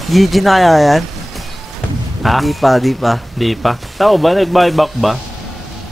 GG na kaya yan? ha? Di pa, di pa. Di pa. Tao ba? Nag-buyback ba?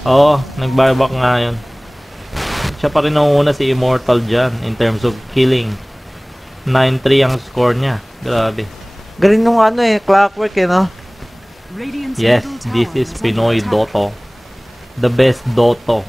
Oo, nag-buyback nga yun. Siya pa rin nauna si Immortal dyan in terms of killing. 9-3 ang score niya. Grabe. Galing nung ano eh, clockwork eh, no? Yes, this is Pinoy. Dota. The best Dota.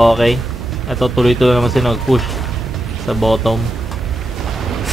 Okay. Ito tuloy-tuloy naman sila nag-push sa bottom.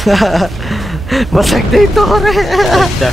Basag na ito. Basta.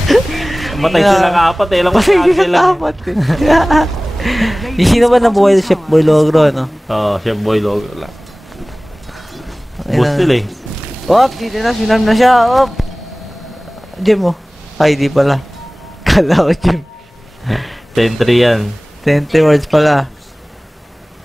Matay Yeah. silang apat eh. Ilang Basag sila. dapat eh. Yung sino ba nabuhay sa Chef Boy Logro, no? Oo, oh, Chef Boy logo lang. Boost sila eh. Op, dito na, sinam na siya, op. Jim, oh. Ay, di pala. Kala ko, Jim. Sentry yan. 20 words pala.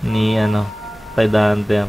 Ni ano. Tide Hunter.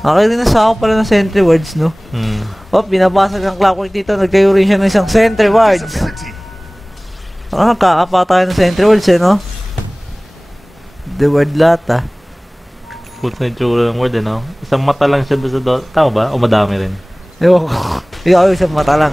Okay rin nasa ako pala ng sentry words, no? Hmm. Oh, binabasag ng clockwork dito. Nagtayo rin siya ng isang sentry words. Ah, kakapa tayo ng sentry words, eh, no? The word lahat, ah. Put na yung tsura ng word eh, no? Isang mata lang siya doon sa Dota. Tama ba? O madami rin? Ewan ko. Ikaw, isang mata lang.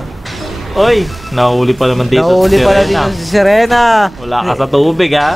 Oy! Nahuli pa naman dito Nahuli si Serena. dito si Serena. Wala ka sa tubig ha?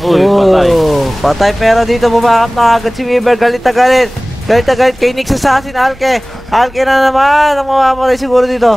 Uy, patay. Oh, patay pero dito bumakap na agad si Weaver. Galit na galit. Galit na galit kay Nix Assassin, Alke. Alke na naman. Ang mamamatay siguro dito.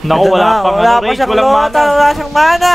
Naku, Ito wala na, pang wala ano, pa siyang walang lota, mana. Wala siyang mana.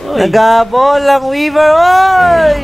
Nagabol ang Weaver. Oy!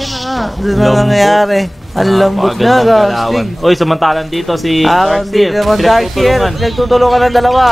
Yun na nangyayari. Ang lambot na, gastig. galawan. Uy, samantalang dito si Ah, hindi Darkseer. naman Darkseer. Pinagtutulungan. Nagtutulungan ng dalawa.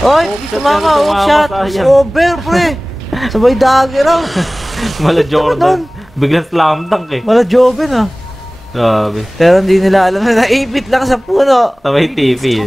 Oy, tumama. tumama, shot. Over, pre. Sabay dagger, oh. Mala? Jordan. Biglang slam dunk eh. Mala Joven, ah. Grabe. Pero hindi nila alam na naipit lang sa puno. Tabay TV.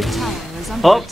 Oh.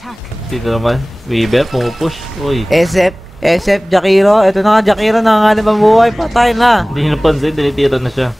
Dito naman. Weaver, pumupush. Uy. SF, SF, Jakiro. Ito na nga, Jakiro na nga naman buhay. Patay na. Hindi napansin, dinitira na siya.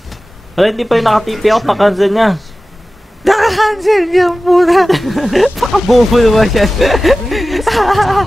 Wala, hindi pa yung naka-TP out, nakancel niya. Naka-cancel niya ang puna. Pakabubo naman siya.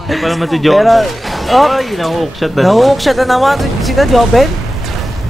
Ay pa naman si Pero, Jordan. Oh, Ay, nahook shot na naman. nahook siya na naman. Sino, Joben?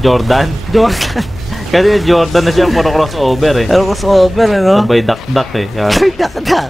Jordan. Jordan. Kasi Jordan na siya puro crossover eh. Pero crossover, ano? Sabay dak-dak eh. Yan. Ay, dakdak.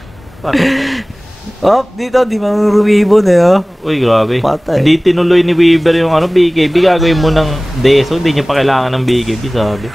Oh, dito, di man rumibon eh, oh. Uy, grabe. Patay. Hindi tinuloy ni Weaver yung ano, BKB. Gagawin mo ng DSO. Hindi niya pa kailangan ng BKB, sabi.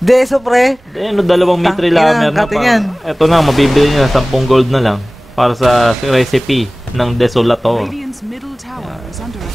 Deso, pre. Eh, ano, dalawang mitre lamer na pa. Ito na, mabibili niya 10 gold na lang. Para sa recipe ng Desolator.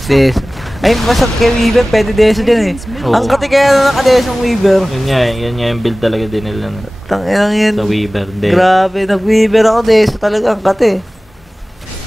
Radiant's middle tower is under attack. Deso. Ay, basta kay Weaver, pwede Deso din eh. Oo. Ang kati kaya na nakadesong Weaver. Yun nga, eh, yun nga yung build talaga din nila Tanginang yan. sa Weaver. De. Grabe, nag-Weaver ako Deso talaga ang kati.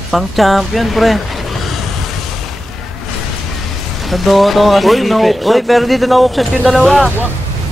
Pang champion, pre. Nadoto kasi. Uy, Uy, na-hookshot. Uy, pero dito na-hookshot yung dalawa.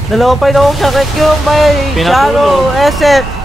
Dalawa pa yung na-hookshot. Kay Kyung, may Pinatulog. Shallow, SF.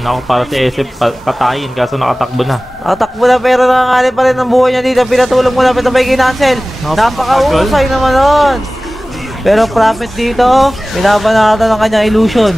Naku, para si SF pa- patayin kaso nakatakbo na. Nakatakbo na pero nangangali pa rin ang buhay niya dito. Pinatulong mo na pero may kinancel. Napaka-usay naman nun. Pero profit dito, binabanatan ng kanyang illusion.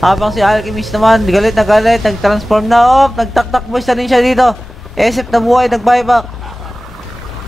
Habang si Alchemist naman, galit na galit, nag-transform na off, nagtaktak voice na rin siya dito. SF na buhay, nag-buyback.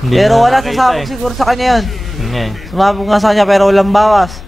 Pero na wala sasabog eh. siguro sa kanya yun. Nga eh. Sumabog nga sa kanya pero walang bawas.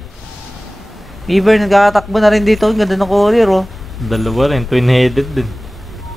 Beaver nagkakatakbo na rin dito. Ang ganda ng courier oh. Dalawa rin, twin-headed din.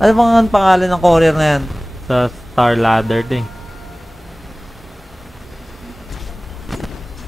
Ano bang ang pangalan ng courier na yan? Sa Star Ladder din.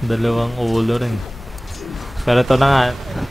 Dalawang ulo rin. Pero ito na nga,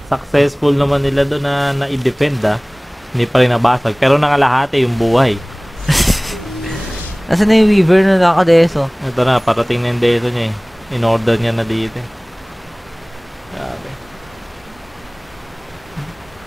successful naman nila doon na na-defend ah. Hindi pa rin nabasag. Pero nakalahati yung buhay. Nasaan na yung Weaver na nakadeso? Ito na, parating na yung deso niya eh. In-order niya na dito eh. Grabe.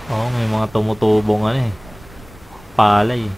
Oo, may mga tumutubong ano eh. Palay eh.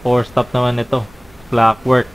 Four stop naman ito. Clockwork.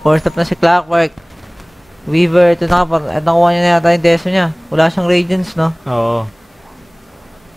Four stop na si Clockwork. Weaver, ito na kapag at nakuha niya na yata yung deso niya. Wala siyang radiance, no? Oo.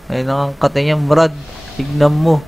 Ayun ang kate niya, Brad. Tignan mo.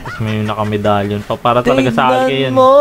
Tapos may nakamedalyon pa. Para talaga sa alke yan. mo!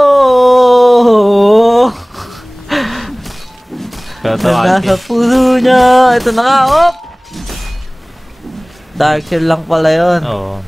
Pero ito Na alke. nasa puso niya. Ito na nga, oh! Darkseer lang pala yun. Oo.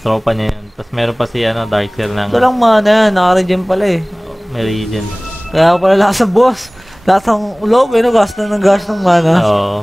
Tropa niya yun. Tapos meron pa si ano, Darkseer ng Ito lang mana yan. Naka-regen pala eh. Meridian. Kaya pala lakas sa boss. Lakas ng ulog eh, no? Gas na ng gas ng mana. Oo.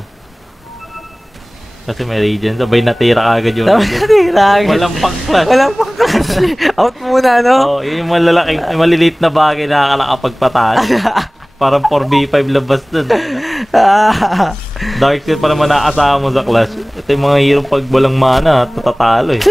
Kasi Meridian. Sabay natira agad yung Dapat Meridian. natirag. Walang pang-clash. Walang pang crash. Out muna, no? Oo, yun yung malalaking, maliliit na bagay na nakakapagpataas. Parang 4v5 labas dun. Dark Seer pa naman nakasama mo sa clash. Ito yung mga hero pag walang mana, tatatalo eh.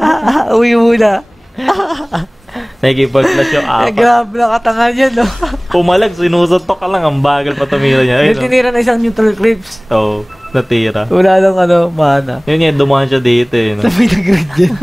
Uwi muna. Nakikipag-clash yung apat. grabe na katangan yan, no? Pumalag, sinusuntok ka lang, ang bagal pa tumira niya. Ayun, oh. tinira na isang neutral clips. Oo, natira. Wala lang, ano, mana. Yun nga, dumaan siya dito eh. No? Sabi na grade yan.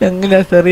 Yung nasar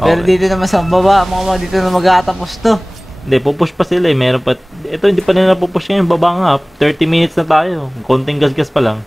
yan. Pero Okay. dito naman sa baba, mga mga dito na mag-aatapos to. Hindi, pupush pa sila eh. Meron pa. Ito, hindi pa nila pupush ngayon. Baba nga. 30 minutes na tayo. Konting gas-gas pa lang.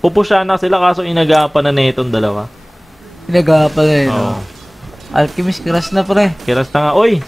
Pupushan na sila kaso inagapan na na itong dalawa. Pinag-aapal na yun, no? Alchemist crush na pre. Kiras na nga. Oy!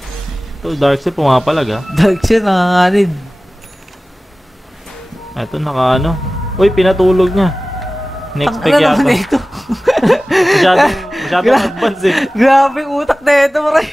Ito, Darkseid pumapalag ah. Dark siya, nanganganid. Ito, naka ano. Uy, pinatulog niya. Ang Next pick ano yata. naman ito? Masyadong, masyadong Gra- advance eh. Grabe utak na ito, pre.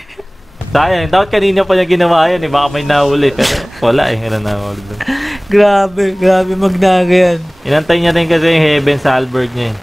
Sayang, dapat kanina pa niya ginawa yan eh. Baka may nahuli. Pero wala eh. Wala nahuli doon. grabe, grabe magnaga yan. Inantay niya rin kasi yung Heaven sa Albert niya eh.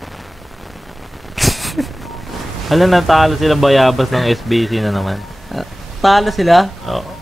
Alam natalo sila bayabas ng SBC na naman. Talo sila. Oo.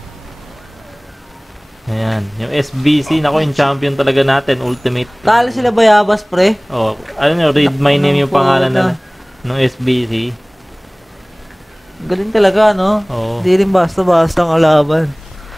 Ayan. Yung SBC, nako yung champion talaga natin, ultimate. Talo sila bayabas, pre. Oh, ano nyo, read my name yung pangalan na ng SBC. Galing talaga, no? Oo. Hindi rin basta-basta ang alaban.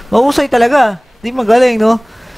Mahusay talaga. Di magaling, no?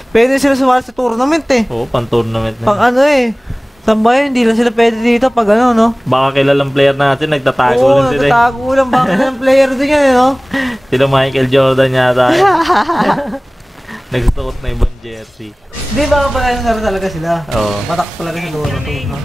Pwede sila sumali sa tournament eh. Oo, pang tournament na. Pang ano eh. Sambayan, hindi lang sila pwede dito pag ano, no? Baka kilalang player natin, nagtatago Oo, lang sila. eh. nagtatago lang. Baka ng player din yan, eh, no? Sila Michael Jordan yata. eh. Nagsuot na ibang jersey. Di ba ba na talaga sila? Oo. Matak talaga sa loro to, no?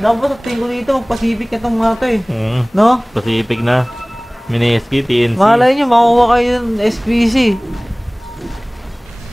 Dapat sa tingin ko dito, mag-Pacific itong mga to eh. Mm, No? Pacific na. Mineski, TNC. Malay nyo, makuha kayo ng SPC.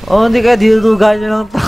Oh, hindi kaya dinudugan nyo lang to.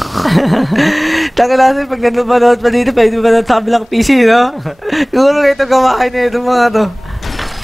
Taka natin, pag nanonood pa dito, pwede ba na sa kabilang PC, no? Siguro na ito gawain na itong mga to.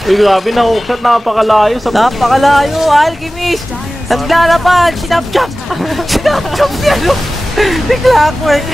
Uy, grabe na hookshot, napakalayo sa Napakalayo, Alchemist! Naglalapan! Sinapchop! Sinapchop yan! no? Ni Clockwork!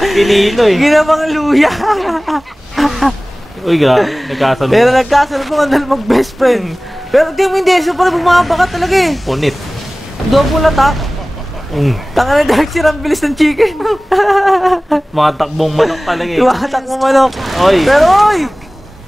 pinilo eh. Ginawang luya! Uy, grabe, nagkasalubong. Pero nagkasalubungan na mag-best friend. Pero di mo hindi, so pala bumaba ka talaga eh. Punit. Double attack. Mm. Tanga na Dark Seer, ang bilis ng chicken. Mga takbong manok talaga eh. Tumatak mo manok. Oy, Pero oy!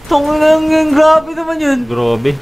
Tungo lang yun, grabe naman yun. grabe.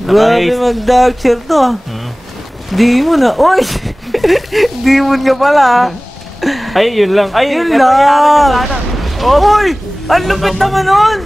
Grabe mag-Dark Seer to ah. Mm. Demon ah. Oy! Demon ka pala. Ay, yun lang. Ay, Yun lang. Oh, Oy! Ang lupit naman nun!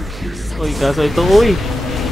Uy, kaso ito, uy.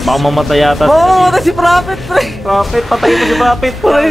Baka mamatay yata. Oo, oh, si Prophet pre. Prophet, patay mo si Prophet. Oy!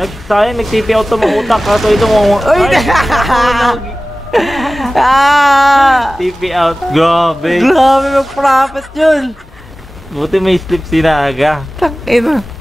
Nag, sayang, nag-TP out to mga utak. Kaso ito mga... Oy! ah! TP out. Grabe. Grabe mag-Prophet yun. Buti may slip si Naga. Tangina.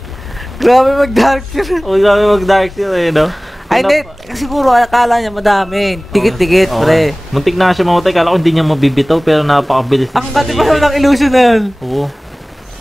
Grabe mag-Dark Seer. Uy, grabe mag-dark seal eh, no? Ay, hindi. Siguro, akala niya madami. Tikit-tikit, Oo. pre. Muntik na siya mamatay. Kala ko hindi niya mabibitaw pero napakabilis. Ang kati pa naman ng illusion na yun. Oo.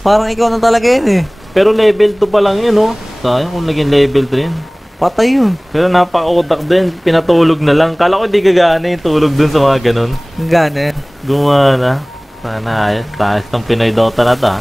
Parang ikaw na talaga yun eh. Pero level 2 pa lang yun, oh. Sayang kung naging level 3 yun. Patay yun. Pero napaka-utak din. Pinatulog na lang. Kala ko di gagana yung tulog dun sa mga ganun. Gana. Gumana. Sana ayos. Taas tong Pinoy Dota na to, ha?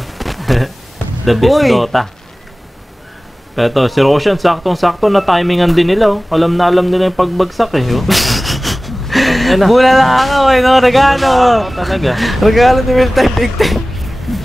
The best Uy. Dota. Ito, si Roshan, saktong-sakto na timingan din nila, oh. Alam na alam nila yung pagbagsak, eh, oh. Ayun. Mula lang ako eh, no? Regalo. Talaga. Regalo ni Will Time Big Time.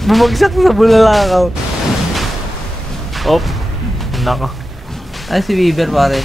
Bumagsak sa bulalakaw. Oh. Nako. Ay, si Weaver pare.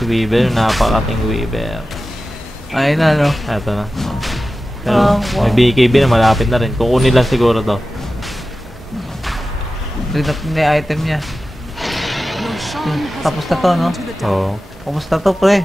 Si Weaver, napakating Weaver. Ay na, no? Eto na. Pero, Ah, wow. may BKB na malapit na rin. Kukunin lang siguro to. Rinap na yung item niya. Tapos na to, no? Oo. Kumusta to, pre?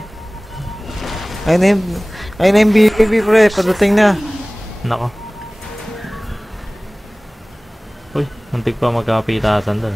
Ayun na yung... Ayun na yung BKB, pre. Padating na. Nako. Uy, muntik pa magkapitasan doon.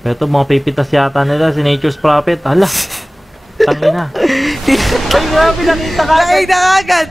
Pero ito, mga pipitas yata nila, si Nature's Prophet. Hala! Tangin na. Ay, grabe, nakita ka agad. na agad!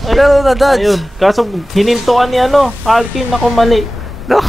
Ay, Pero na-dodge. Ayun, kaso hinintuan ni ano, Alkin, ako mali. No!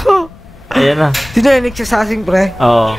Ayan na. Sino yung nagsasasing, pre? Oo.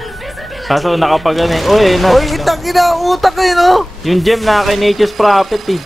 Kaso nakapag ano eh. Uy, na. Uy, itang ina, utak kayo, no? Yung gem na kay Nature's Prophet eh.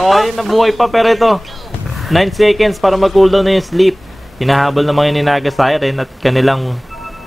Oo, ayun, nabuhay pa pero ito. 9 seconds para mag-cooldown na yung sleep. Hinahabol ng mga Ninaga Siren at kanilang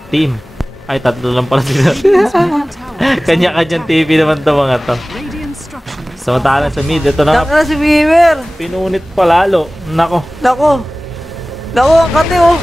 team. Ay, tatlo lang pala sila. Kanya-kanyang TV naman to mga to. Samantalang sa mid, ito na Tang na si Weaver! pinunit pa lalo. Nako, Nako! Nako, ang kate, oh!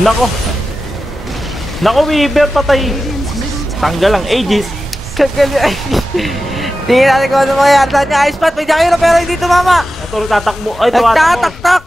nako. Nako, Weaver, patay. Tanggal ang Aegis. Kagali, ay. Tingnan natin kung ano mangyayari sa kanya. Ice Pat, may Jakiro, pero hindi tumama. Ito, tatakbo. Ay, tawatak mo. Nagtatak-tak!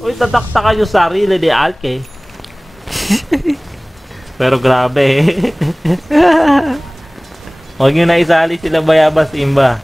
Uy, tataktakan yung sarili ni Alke. Pero grabe Huwag nyo na isali sila Bayabas, Imba.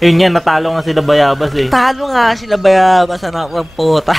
Yun yan, natalo nga sila Bayabas eh. Talo nga sila bayabas anak ng puta.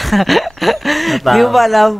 Natalo. Di mo ba alam?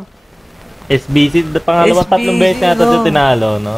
SBC, pangalawang SBC, tatlong beses na ito no? tinalo, no?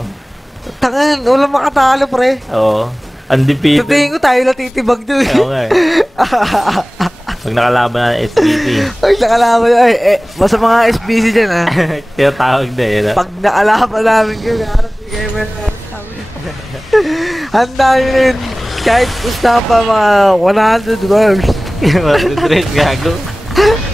Tangan, walang makatalo, pre. Oo. Sa tingin Undefeated. ko tayo lang titibag doon. Oo nga eh. Pag nakalaban na ng SBC, Ay, nakalaban ay, eh, basta mga SBC dyan, ha. tinatawag na eh. no? Pag nakalaban namin kayo, harap hindi kayo namin. Handa nyo rin. Kahit gusto pa mga 100 words. Mga dress gago.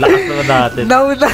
Lakas naman natin. Nauna.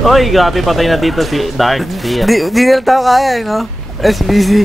Oy, grabe patay na dito si Dark Seer. Di, di nila tao kaya, eh, no? SBC.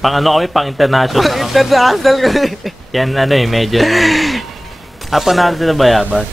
Pang ano kami, pang international kami. international kami. Yan ano eh, medyo... Ah, panalo sila Bayabas.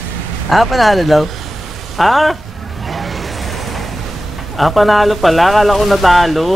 Ah, panalo daw. Ah! Ah, panalo pala. Akala ko natalo.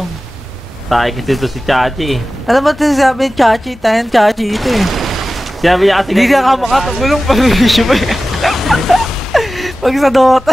Tayo kasi ito si Chachi eh. Ano ba ito sabi ni Chachi? Tayo Chachi ito eh. Sabi niya kasi... Hindi na ka makatagulong pag issue mo eh. Pag sa Dota.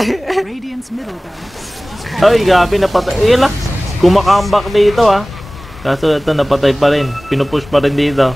Ay, grabe, napatay. Eh, lang. Kumakambak dito ah. Kaso ito, napatay pa rin. Pinupush pa rin dito.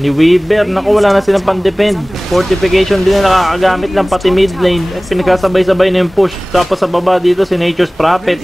Ni Weaver, naku, wala na silang pan-defend. Fortification din na nakakagamit lang pati mid lane. Eh, pinagkasabay-sabay na yung push. Tapos sa baba dito si Nature's Prophet.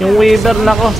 Yung Weaver, nako.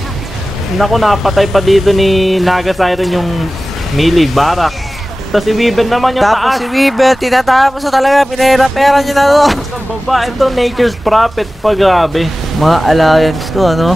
Naku, napatay pa dito ni Naga Siren yung melee barak. Tapos si Weaver naman yung Tapos taas. si Weaver, tinatapos na talaga, pinahira-pera niya na to. Ang baba, ito Nature's Prophet pa, grabe. Mga alliance to, ano?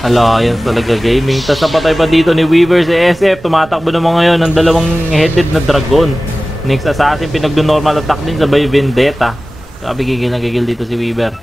Alliance talaga gaming. Tapos napatay pa dito ni Weaver si SF. Tumatakbo naman ngayon ng dalawang headed na dragon. Next assassin, pinagdo-normal attack din sabay Vendetta. Sabi gigil na gigil dito si Weaver.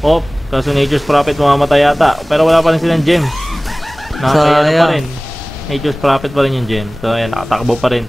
Oh, kaso Nature's Prophet mamamatay yata. Pero wala pa rin silang gem. Nakakaya na pa rin. Nature's Prophet pa rin yung gem. So ayan, nakatakbo pa rin.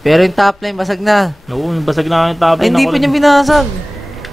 Pero yung top lane, basag na. Oo, basag na yung top Ay, lane. hindi Ako pa niya binasag.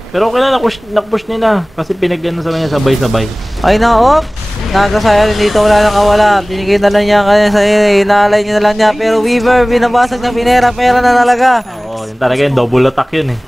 Pero okay na, napush, napush nila. Kasi pinagano sa kanya sabay-sabay. Ay na, op! Nagasaya rin dito, wala nang kawala. Binigay na lang niya kanya sa inaalay niya na lang niya. Pero Weaver, binabasag na pinera-pera na talaga. Oo, yun talaga yung double attack yun eh.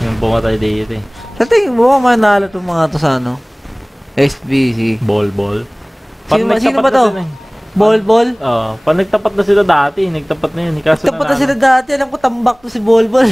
Yung pumatay dito eh. Sa tingin mo, manalo itong mga to sa ano? SBC. Ball, ball. Sino sino ba to? eh. Ball. Oo, pag nagtapat na sila dati, nagtapat na yun. eh. Kaso Tapat na nanalo. sila dati, alam ko tambak to si Ball. Oo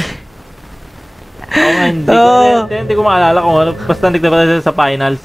nga, hindi, ko, Oo. hindi, ko maalala kung ano. Basta nagtapat na sila sa finals.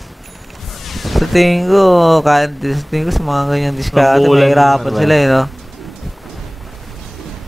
sa tingin ko, kaya sa tingin ko sa mga ganyan diskarte, mahirapan sila eh, no?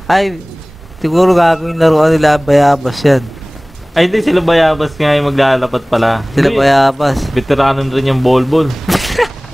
Ay, siguro gagawin laruan nila bayabas yan. Ay, hindi sila bayabas nga yung maglalapat pala. Sila Hindi, bayabas. Veterano rin yung ball.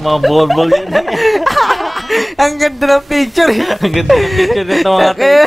Mga ball ball yun. Ang ganda ng picture eh. Ang ganda ng picture nito mga Kaya,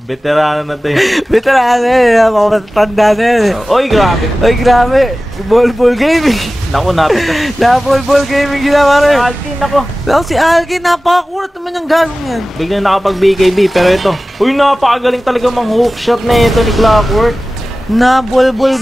Veterano na to eh. veterano eh, mga matatanda na yan eh. Oy, grabe. Ay, grabe. Ball Ball Gaming. Naku, napit na. Na Ball Ball Gaming ginawa rin. Altin ako. Tapos si Alkin, napakakulat naman yung gagong yan. Biglang nakapag BKB pero ito. Uy, napakagaling talaga mang hook shot na ito ni Clockwork. Na Ball Ball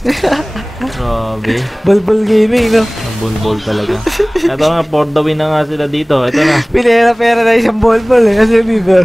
Gaming. Grabe. Ball Gaming, no? Ang bulbol talaga. Ito na, for the win na nga sila dito. Ito na. Pinera-pera na isang Ball eh. Kasi Beaver.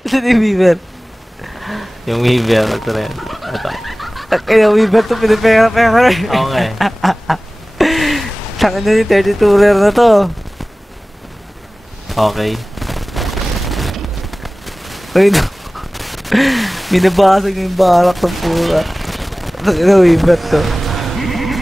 Kasi ni Beaver. Yung Weaver. Ito rin. Ito. Kaya Weaver to pinipera-pera rin. Oo nga eh. Na yung 32 rare na to. Okay. Ay, no. Binabasag na yung barak ng pura. Na Weaver to.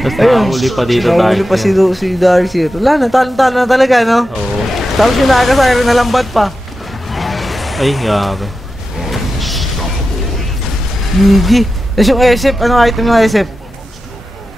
Tapos nakahuli pa dito Nahuli Dark. pa si, Du- si Darcy. Wala na, talong-talo na talaga, no? Oo. Tapos yung nakakasayro na lambat pa. Ay, grabe. Gigi. Tapos yung SF, anong item ng SF?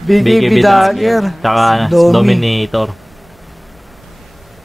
BKB Dagger. Tsaka ano, Domi. Dominator.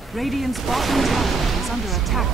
Radiant's bottom tower is under attack.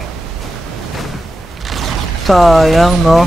Sayang, no?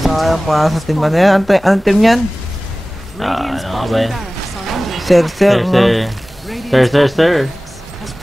Sayang para sa team ba na yan? Anong, anong team yan? Ah, ano ba yan? barracks are under Sir, sir, Sir, no? sir.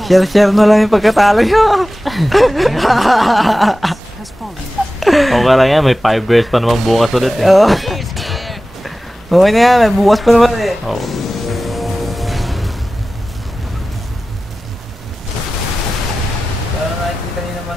Share, share na lang yung pagkatalo nyo. Okay lang yan, may 5 bears pa naman bukas ulit eh. Oo. Okay na yan, may bukas pa naman eh. Oo.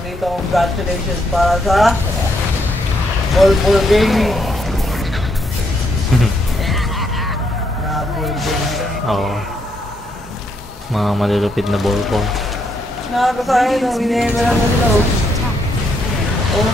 Dito, congratulations para sa Ball Ball Gaming. Oo. Mga malulupit na ball po. Nakakasahin, no? Minema lang na sila, oh. Oh.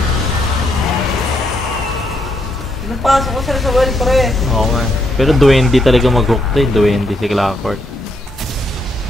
Pinapasok ko sila sa well, pre. Oo nga. Pero duwendi talaga mag-hook to eh. Duwendi si Clockwork.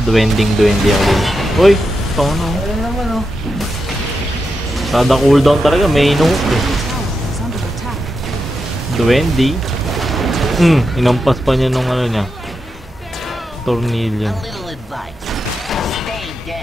Duwending duwendi ako din. Uy! Ito ano? Ano naman, oh. Kada cooldown talaga, may hook eh. Duwendi. Hmm, inampas pa niya nung ano niya. Tornilyo.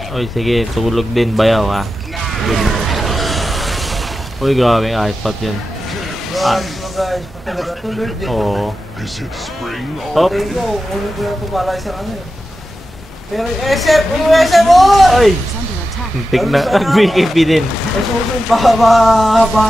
Uy, sige, tulog din bayaw ha. Uy, grabe, yan. Guys, patalaga to, Lord. eh. Oo. Is it spring Top. Ko ano eh. Pero yung SF, yung SF, oh! Ay! Is under attack. Tik na, nag-BKB din. Ay, susunod pa ba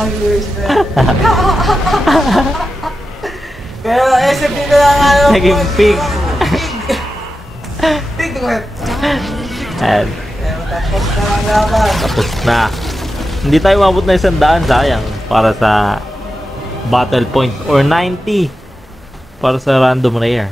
yung US na yan. Pero SF dito lang ano. Naging pig. Ayan, Pero tapos na. Hindi tayo mabot na isang daan, sayang. Para sa battle points. Or 90. Para sa random rare.